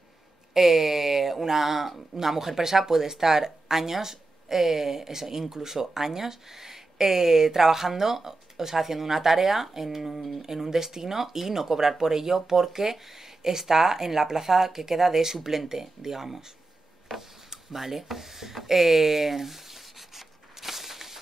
eh, una, mujer presa puede estar años, incluso años, eh, trabajando, o sea, haciendo una tarea en un, en un destino y no cobrar por ello porque está en la plaza que queda de suplente, digamos. ¿Vale? Eh,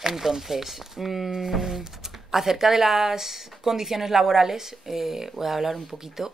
entonces, mm, acerca de las condiciones laborales, eh, voy a hablar un poquito.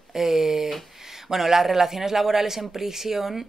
bueno, las relaciones laborales en prisión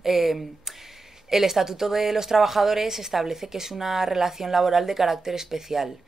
el Estatuto de los Trabajadores establece que es una relación laboral de carácter especial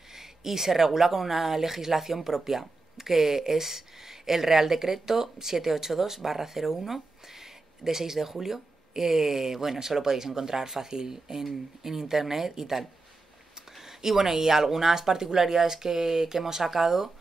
y se regula con una legislación propia, que es el Real Decreto 782-01 de 6 de julio. Eh, bueno, eso lo podéis encontrar fácil en, Internet y tal. Y bueno, y algunas particularidades que, hemos sacado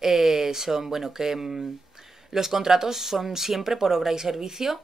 eh, son, bueno, que mm, los contratos son siempre por obra y servicio,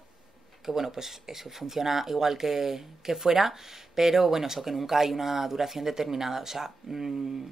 que bueno, pues eso funciona igual que, fuera, pero bueno, eso que nunca hay una duración determinada. O sea, mm,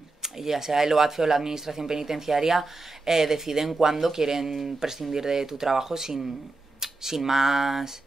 ya sea el OATFE o la administración penitenciaria eh, deciden cuándo quieren prescindir de tu trabajo sin, sin, más,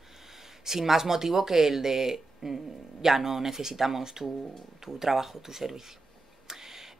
sin más motivo que el de mm, ya no necesitamos tu, tu trabajo, tu servicio.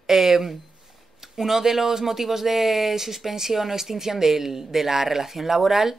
Em, uno de los motivos de suspensión o extinción de la relación laboral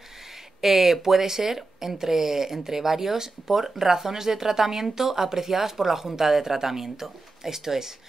eh, puede ser, entre, entre varios, por razones de tratamiento apreciadas por la Junta de Tratamiento. Esto es,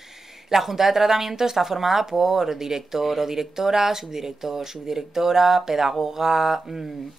la Junta de Tratamiento está formada por director o directora, subdirector, subdirectora, pedagoga, mm,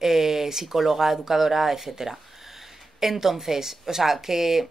eh, psicóloga, educadora, etc. Entonces, o sea, que,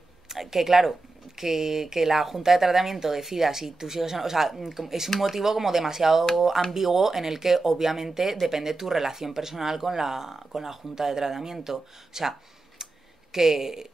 que claro, que, la junta de tratamiento decida si tú sigues o, o sea, es un motivo como demasiado ambiguo en el que obviamente depende tu relación personal con la, con la junta de tratamiento. O sea, que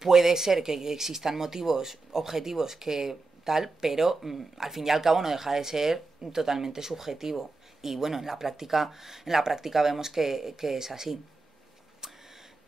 puede ser que existan motivos objetivos que tal, pero mm, al fin y al cabo no deja de ser totalmente subjetivo. Y bueno, en la práctica, en la práctica vemos que, es así.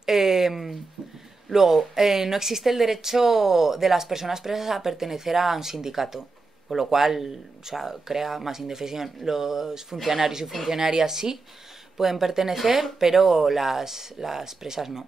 Em, luego, eh, no existe el derecho de las personas presas a pertenecer a un sindicato, con lo cual crea más indefensión. Los funcionarios y funcionarias sí pueden pertenecer, pero las, las presas no.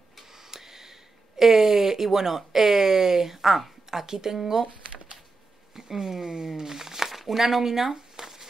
Eh, y bueno, eh, ah, aquí tengo mm, una nómina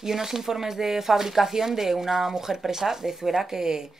y unos informes de fabricación de una mujer presa de Zuera que,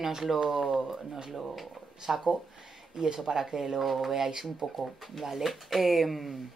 nos, lo, nos lo sacó y eso para que lo veáis un poco, ¿vale? Em,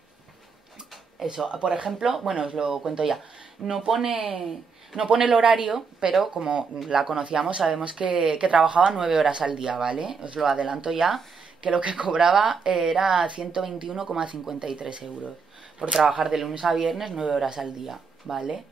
eso, por ejemplo, bueno, os lo cuento ya. No pone, no pone el horario, pero como la conocíamos, sabemos que, que trabajaba nueve horas al día, ¿vale? Os lo adelanto ya que lo que cobraba era 121,53 euros por trabajar de lunes a viernes nueve horas al día, ¿vale?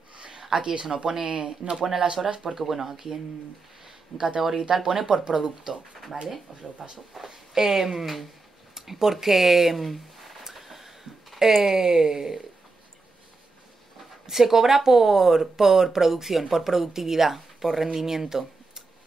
Aquí eso no pone, no pone las horas porque, bueno, aquí en, categoría y tal pone por producto, ¿vale? Os lo paso. Em, porque eh, se cobra por, por producción, por productividad, por rendimiento.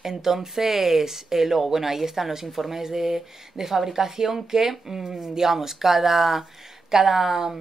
Entonces, eh, luego, bueno, ahí están los informes de, fabricación que, mm, digamos, cada, cada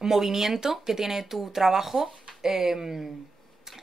movimiento que tiene tu trabajo, em,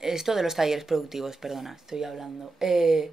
esto de los talleres productivos, perdona, estoy hablando. Eh,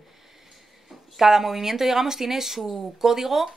cada movimiento, digamos, tiene su código,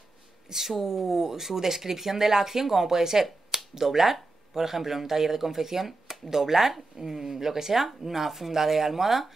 su, descripción de la acción, como puede ser doblar, por ejemplo, en un taller de confección, doblar, mm, lo que sea, una funda de almohada,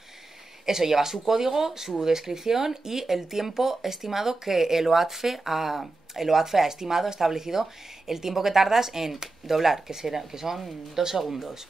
eso lleva su código, su descripción y el tiempo estimado que el OATFE ha, el ha estimado, establecido el tiempo que tardas en doblar, que, será, que son dos segundos.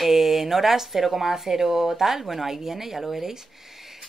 En horas 0,0 tal, bueno, ahí viene, ya lo veréis.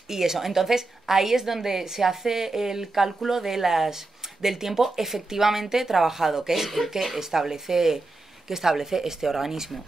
Y eso, entonces ahí es donde se hace el cálculo de las, del tiempo efectivamente trabajado, que es el que establece, que establece este organismo.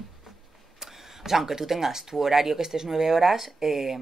O sea, aunque tú tengas tu horario que estés nueve horas, eh,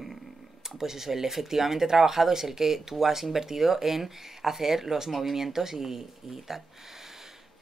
pues eso, el efectivamente trabajado es el que tú has invertido en hacer los movimientos y, tal.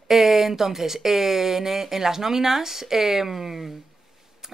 Eh, entonces, en, las nóminas em,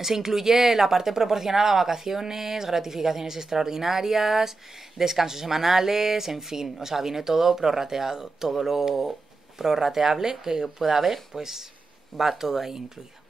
se incluye la parte proporcional a vacaciones, gratificaciones extraordinarias, descansos semanales, en fin, o sea, viene todo prorrateado. Todo lo prorrateable que pueda haber, pues va todo ahí incluido.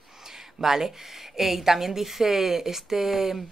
¿vale? Eh, y también dice, este,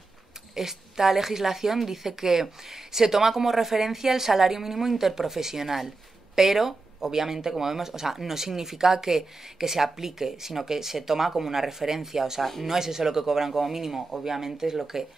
esta legislación dice que se toma como referencia el salario mínimo interprofesional, pero obviamente, como vemos, o sea, no significa que, se aplique, sino que se toma como una referencia, o sea, no es eso lo que cobran como mínimo, obviamente es lo que,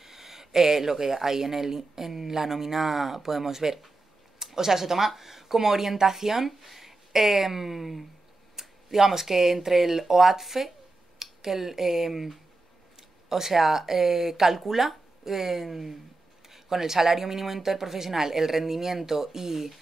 eh, lo que ahí en, el, en la nómina podemos ver. O sea, se toma como orientación, em, digamos que entre el OATFE que em, o sea, eh, calcula em, con el salario mínimo interprofesional el rendimiento y,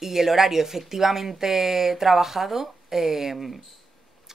el horario efectivamente trabajado, em,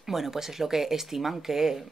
bueno, pues es lo que estiman que,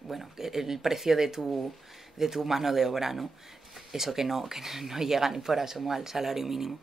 bueno, el precio de tu, de tu mano de obra, ¿no? Eso que no, que no llega ni por asomo al salario mínimo.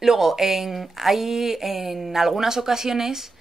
luego, en, hay en algunas ocasiones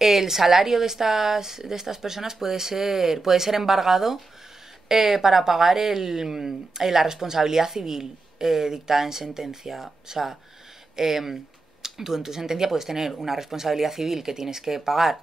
el salario de estas, de estas personas puede ser, puede ser embargado eh, para pagar el, la responsabilidad civil eh, dictada en sentencia. O sea, em, tú en tu sentencia puedes tener una responsabilidad civil que tienes que pagar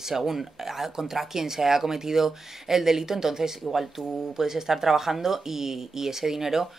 según contra quien se haya cometido el delito, entonces igual tú puedes estar trabajando y, y ese dinero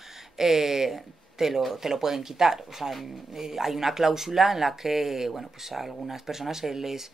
te lo, te lo pueden quitar. O sea, eh, hay una cláusula en la que, bueno, pues a algunas personas se les...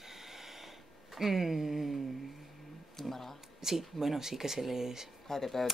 Mm, sí, bueno, sí que se les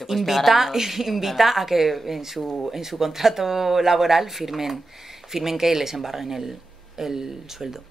invita, invita a que en su, en su contrato laboral firmen, firmen que les embarguen el, el sueldo.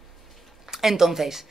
Entonces,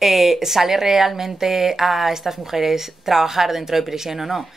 eh, ¿sale realmente a estas mujeres trabajar dentro de prisión o no?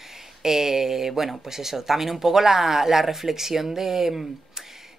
Eh, bueno, pues eso, también un poco la, reflexión de,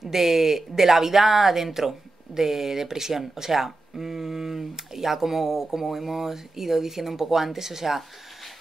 de, la vida dentro de, prisión. O sea, mm, ya como, como hemos ido diciendo un poco antes, o sea,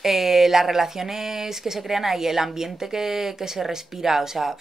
eh, las relaciones que se crean ahí, el ambiente que, que se respira, o sea,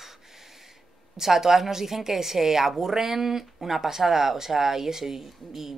o sea, todas nos dicen que se aburren una pasada, o sea, y eso, y, y,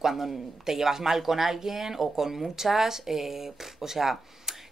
cuando te llevas mal con alguien o con muchas, eh, o sea,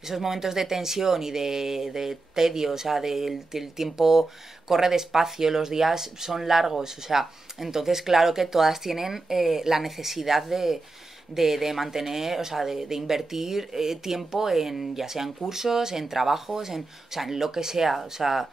esos momentos de tensión y de, de tedio, o sea, del, del, tiempo corre despacio, los días son largos, o sea, entonces claro que todas tienen eh, la necesidad de, de, de, mantener, o sea, de, de invertir eh, tiempo en, ya sea en cursos, en trabajos, en, o sea, en lo que sea, o sea,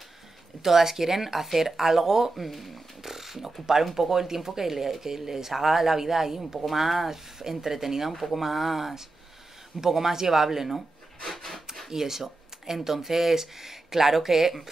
todas quieren hacer algo, mmm, ocupar un poco el tiempo que, que, les haga la vida ahí un poco más entretenida, un poco más, un poco más llevable, ¿no? Y eso. Entonces, claro que,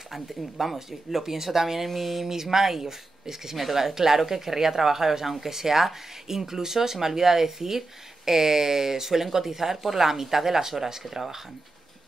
vamos, lo pienso también en mí misma y es que si me toca, claro que querría trabajar, o sea, aunque sea, incluso, se me olvida decir, eh, suelen cotizar por la mitad de las horas que trabajan,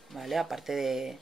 ¿vale? Aparte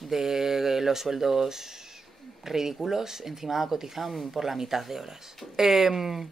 de, los sueldos ridículos, encima cotizan por la mitad de horas. Eh,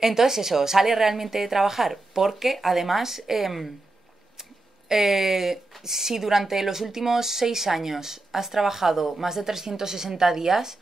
entonces eso, sale realmente de trabajar, porque además, eh, eh, si durante los últimos seis años has trabajado más de 360 días,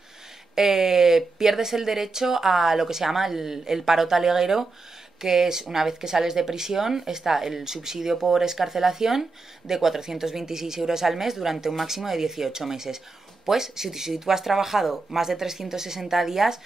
eh, pierdes el derecho a lo que se llama el, paro taleguero, que es una vez que sales de prisión, está el subsidio por escarcelación de 426 euros al mes durante un máximo de 18 meses. Pues si, si tú has trabajado más de 360 días,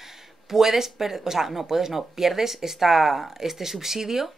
puedes, o sea, no puedes, no, pierdes esta, este subsidio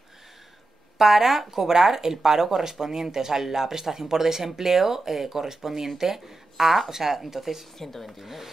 para cobrar el paro correspondiente, o sea, la prestación por desempleo eh, correspondiente a, o sea, entonces... 121 euros.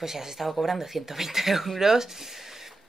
Pues ya has estado cobrando 120 euros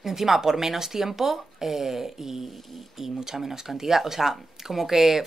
encima por menos tiempo eh, y, mucha menos cantidad. O sea, como que,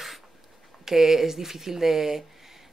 que es difícil de,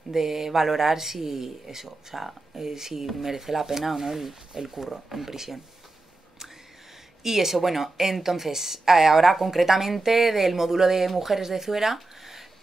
de valorar si eso, o sea, eh, si merece la pena o no el, el, curro en prisión. Y eso, bueno, entonces, eh, ahora concretamente del módulo de mujeres de Zuera,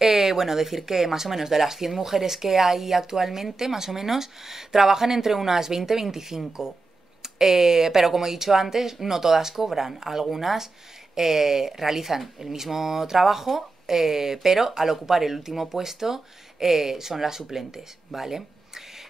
eh, bueno, decir que más o menos de las 100 mujeres que hay actualmente, más o menos, trabajan entre unas 20-25 eh, pero como he dicho antes, no todas cobran. Algunas realizan el mismo trabajo, pero al ocupar el último puesto son las suplentes, ¿vale?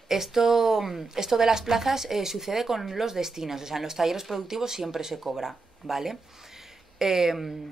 Esto, esto de las plazas eh, sucede con los destinos, o sea, en los talleres productivos siempre se cobra, ¿vale? Eh,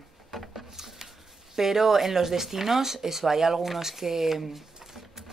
pero en los destinos, eso, hay algunos que.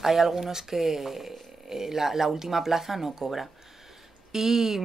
Hay algunos que la, la última plaza no cobra. Y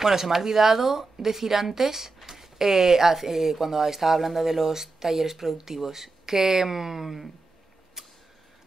bueno, se me ha olvidado decir antes, eh, eh, cuando estaba hablando de los talleres productivos, que mmm,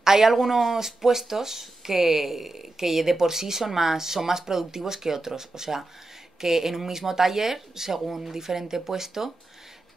hay algunos puestos que, que, de por sí son más, son más productivos que otros. O sea, que en un mismo taller, según diferente puesto,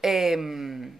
eh,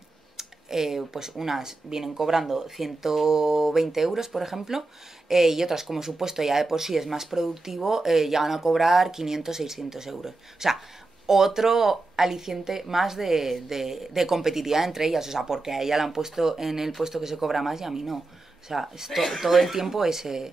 eh, pues unas vienen cobrando 120 euros, por ejemplo, eh, y otras, como supuesto ya de por sí es más productivo, eh, llegan a cobrar 500, 600 euros. O sea, otro aliciente más de, de, de, competitividad entre ellas, o sea, porque a ella la han puesto en el puesto que se cobra más y a mí no. O sea, es to todo el tiempo ese,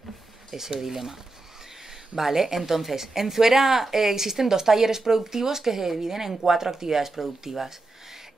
ese dilema. Vale, entonces, en Zuera eh, existen dos talleres productivos que se dividen en cuatro actividades productivas.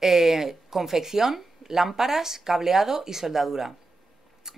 Eh, confección, lámparas, cableado y soldadura.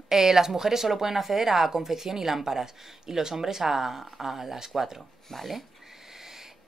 Eh, las mujeres solo pueden acceder a confección y lámparas y los hombres a, las cuatro, ¿vale?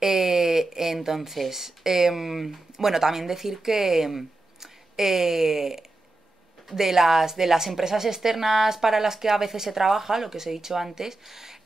Entonces, eh, bueno, también decir que eh, de, las, de las empresas externas para las que a veces se trabaja, lo que os he dicho antes,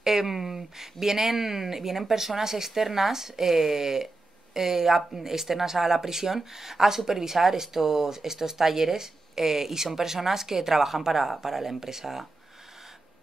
em, vienen, vienen personas externas eh, eh, a, externas a la prisión a supervisar estos, estos talleres eh, y son personas que trabajan para, para la empresa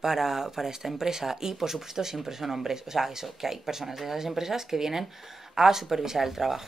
para, para, esta empresa. Y por supuesto siempre son hombres. O sea eso que hay personas de esas empresas que vienen a supervisar el trabajo.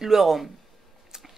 Luego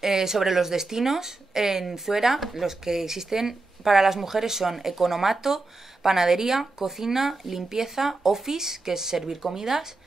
eh, sobre los destinos en Zuera los que existen para las mujeres son economato panadería cocina limpieza office que es servir comidas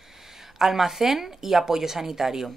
almacén y apoyo sanitario.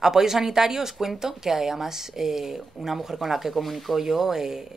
Apoyo sanitario os cuento que además eh, una mujer con la que comunico yo eh,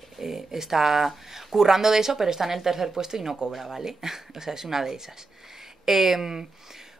está currando de eso, pero está en el tercer puesto y no cobra, ¿vale? o sea, es una de esas.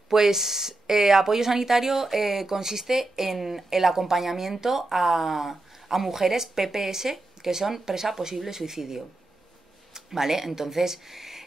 Eh, pues apoyo sanitario consiste en el acompañamiento a, a mujeres PPS que son presa posible suicidio. ¿Vale? Entonces,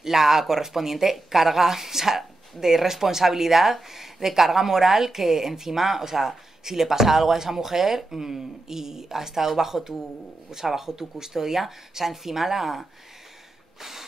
la correspondiente carga de responsabilidad, de carga moral que encima, o sea, si le pasa algo a esa mujer mm, y ha estado bajo tu, o sea, bajo tu custodia, o sea, encima la,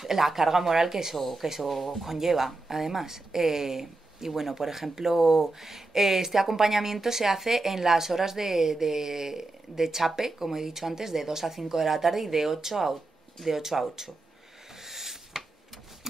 la carga moral que eso, que eso conlleva, además. Eh, y bueno, por ejemplo, este acompañamiento se hace en las horas de, de, chape, como he dicho antes, de 2 a 5 de la tarde y de 8 a, de 8, a 8.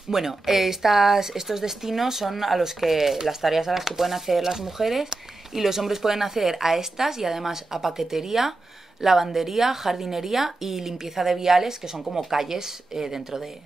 Bueno, estas, estos destinos son a los que las tareas a las que pueden acceder las mujeres y los hombres pueden acceder a estas y además a paquetería, lavandería, jardinería y limpieza de viales, que son como calles eh, dentro de,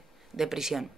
prisión.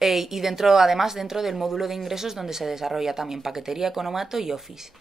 Eh, y dentro, además, dentro del módulo de ingresos donde se desarrolla también paquetería, economato y office.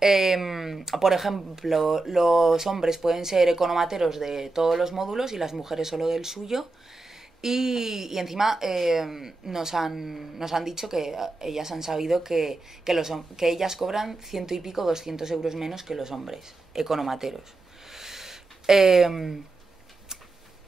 Em, por ejemplo, los hombres pueden ser economateros de todos los módulos y las mujeres solo del suyo. Y, encima em, nos, han, nos han dicho que ellas han sabido que, que, los, que ellas cobran ciento y pico, doscientos euros menos que los hombres, economateros. Em,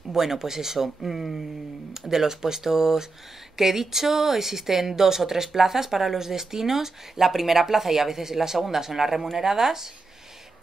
bueno, pues eso, mm, de los puestos que he dicho, existen dos o tres plazas para los destinos. La primera plaza y a veces la segunda son las remuneradas.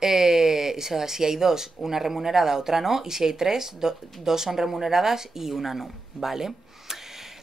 Eh, o sea, si hay dos, una remunerada, otra no, y si hay tres, dos son remuneradas y una no, ¿vale?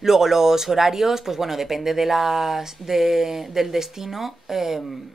Luego los horarios, pues bueno, depende de las del destino. Em,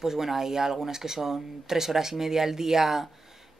pues bueno, hay algunas que son tres horas y media al día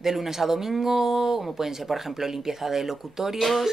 de lunes a domingo, como pueden ser, por ejemplo, limpieza de locutorios,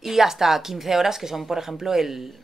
y hasta 15 horas, que son, por ejemplo, el,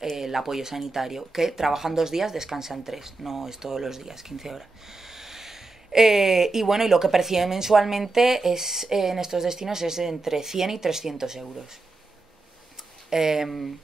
el apoyo sanitario, que trabajan dos días, descansan tres, no es todos los días, 15 horas. Eh, y bueno, y lo que percibe mensualmente es en estos destinos es entre 100 y 300 euros. Em,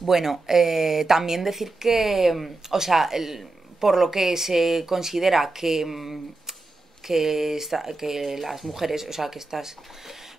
bueno, eh, también decir que, o sea, por lo que se considera que, que, que las mujeres, o sea, que estas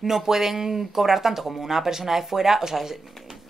no pueden cobrar tanto como una persona de fuera, o sea,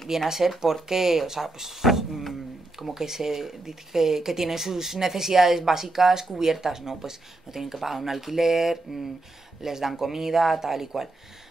viene a ser porque, o sea, pues... Mm, como que se dice que, tienen sus necesidades básicas cubiertas, ¿no? Pues no tienen que pagar un alquiler, mm, les dan comida, tal y cual,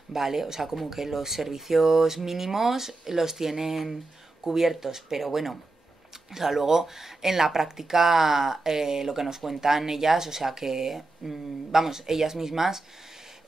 ¿vale? O sea, como que los servicios mínimos los tienen cubiertos, pero bueno, o sea, luego en la práctica eh, lo que nos cuentan ellas, o sea que, mm, vamos, ellas mismas,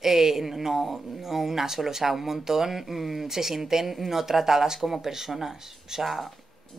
eh, no, no una solo, o sea, un montón, mm, se sienten no tratadas como personas, o sea,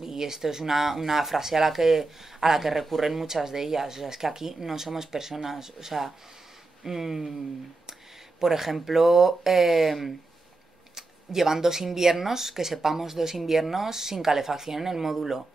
y esto es una, una, frase a la que a la que recurren muchas de ellas. O sea es que aquí no somos personas. O sea mmm, por ejemplo eh, llevan dos inviernos que sepamos dos inviernos sin calefacción en el módulo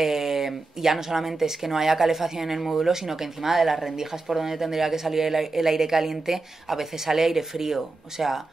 eh, ya no solamente es que no haya calefacción en el módulo, sino que encima de las rendijas por donde tendría que salir el, el aire caliente, a veces sale aire frío. O sea,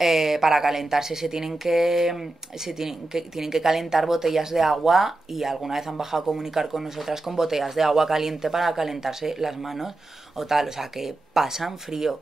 eh, para calentarse se tienen que se tienen que tienen que calentar botellas de agua y alguna vez han bajado a comunicar con nosotras con botellas de agua caliente para calentarse las manos o tal, o sea que pasan frío.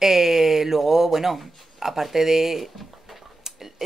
Eh, luego, bueno, aparte de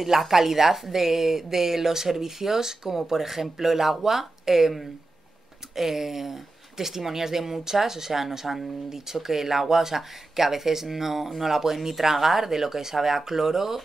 la calidad de, de los servicios, como por ejemplo el agua, em, eh, testimonios de muchas, o sea, nos han dicho que el agua, o sea, que a veces no, no la pueden ni tragar de lo que sabe a cloro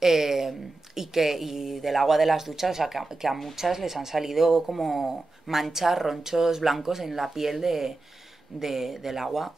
eh, y que y del agua de las duchas, o sea, que a, muchas les han salido como manchas, ronchos blancos en la piel de, del agua.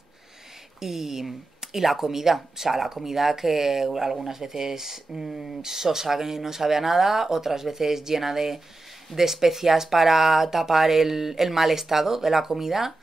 Y, y la comida, o sea, la comida que algunas veces mm, sosa que no sabe a nada, otras veces llena de de especias para tapar el, mal estado de la comida.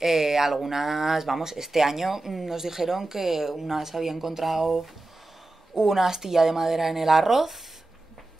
Eh, algunas, vamos, este año nos dijeron que unas había encontrado una astilla de madera en el arroz,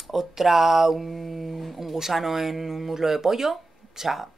otra un, un gusano en un muslo de pollo, o sea,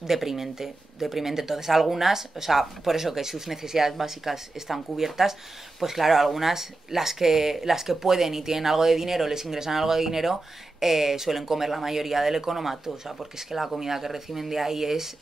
deprimente, deprimente. Entonces algunas, o sea, por eso que sus necesidades básicas están cubiertas, pues claro, algunas, las que, las que pueden y tienen algo de dinero, les ingresan algo de dinero, eh, suelen comer la mayoría del economato, o sea, porque es que la comida que reciben de ahí es,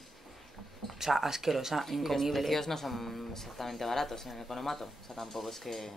o sea, asquerosa, incomible. Y los precios no son exactamente baratos en el economato, o sea, tampoco es que...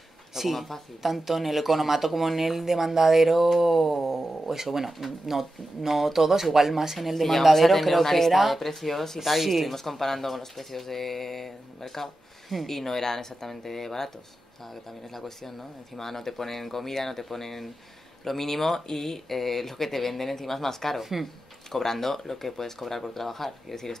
sí, tanto en el economato como en el demandadero, o eso, bueno, no, no todos, igual más en el demandadero creo una que lista era... de precios y tal, y estuvimos comparando con los precios de mercado hmm. y no eran exactamente baratos, o sea, que también es la cuestión, ¿no? Encima no te ponen comida, no te ponen lo mínimo y eh, lo que te venden encima es más caro, hmm. cobrando lo que puedes cobrar por trabajar, es decir, es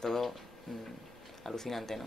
todo mm, alucinante, ¿no?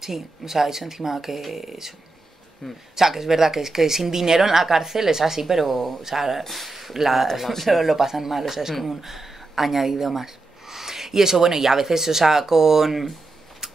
Sí, o sea, eso encima que eso. O sea, que es verdad que es que sin dinero en la cárcel es así, pero o sea, lo, pasan mal, o sea, es mm. como un añadido más. Y eso, bueno, y a veces, o sea, con,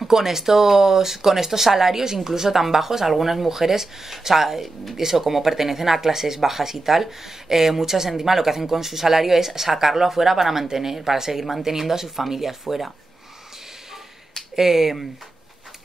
con estos con estos salarios incluso tan bajos algunas mujeres o sea eso como pertenecen a clases bajas y tal eh, muchas encima lo que hacen con su salario es sacarlo afuera para mantener para seguir manteniendo a sus familias fuera eh,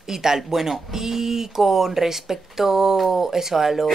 y tal. Bueno, y con respecto eso a lo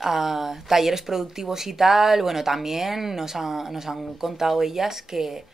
a, talleres productivos y tal, bueno, también nos, nos han contado ellas que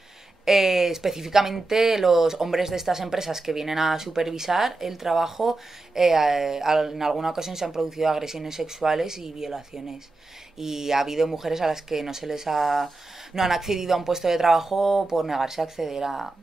eh, específicamente los hombres de estas empresas que vienen a supervisar el trabajo, eh, en alguna ocasión se han producido agresiones sexuales y violaciones. Y ha habido mujeres a las que no se les ha, no han accedido a un puesto de trabajo por negarse a acceder a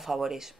favores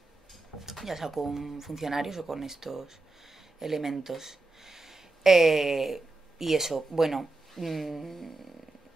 ya sea con funcionarios o con estos elementos. Eh, y eso, bueno, mm,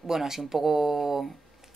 bueno, así un poco...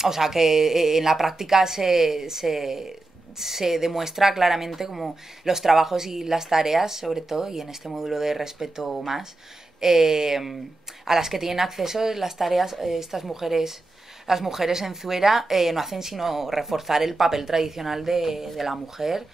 O sea, que eh, en la práctica se, se, se demuestra claramente como los trabajos y las tareas, sobre todo, y en este módulo de respeto más, eh, a las que tienen acceso las tareas, estas mujeres las mujeres en Zuera no hacen sino reforzar el papel tradicional de, de la mujer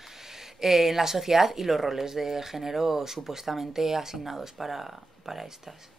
eh, en la sociedad y los roles de género supuestamente asignados para, para estas.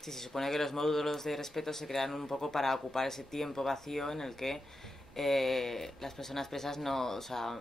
Sí, se supone que los módulos de respeto se crean un poco para ocupar ese tiempo vacío en el que eh, las personas presas no, o sea,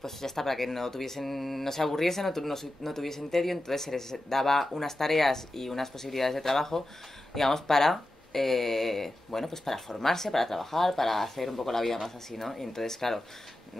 pues ya está, para que no tuviesen, no se aburriesen, no, no, no tuviesen tedio, entonces se les daba unas tareas y unas posibilidades de trabajo, digamos, para eh, bueno, pues para formarse, para trabajar, para hacer un poco la vida más así, ¿no? Y entonces, claro,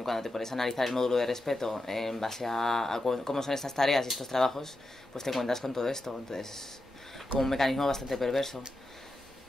cuando te pones a analizar el módulo de respeto en base a, cómo son estas tareas y estos trabajos, pues te encuentras con todo esto. Entonces, como un mecanismo bastante perverso.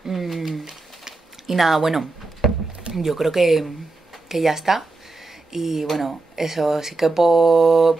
Mm, y nada, bueno, yo creo que, que ya está. Y bueno, eso sí que por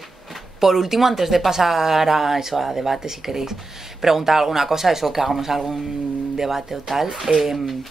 por último, antes de pasar a eso, a debate, si queréis preguntar alguna cosa, eso, que hagamos algún debate o tal, em,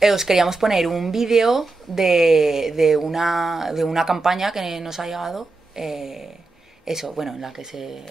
eh, os queríamos poner un vídeo de, de, una, de una campaña que nos ha llegado. Eh, eso, bueno, en la que se.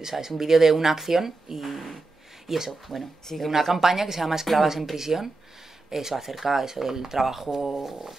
O sea, es un vídeo de una acción y, y eso, bueno, de una campaña que se llama Esclavas en Prisión. Eso acerca eso del trabajo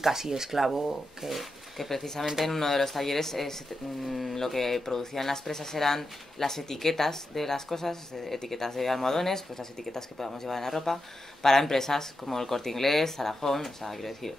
casi esclavo que, que precisamente en uno de los talleres mm, lo que producían las presas eran las etiquetas de las cosas, etiquetas de almohadones, pues las etiquetas que podamos llevar en la ropa, para empresas como el Corte Inglés, Zarajón, o sea, quiero decir...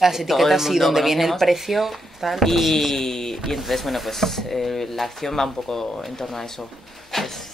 Las etiquetas y donde viene el precio, tal. Y, y entonces, bueno, pues eh, la acción va un poco en torno a eso. Es,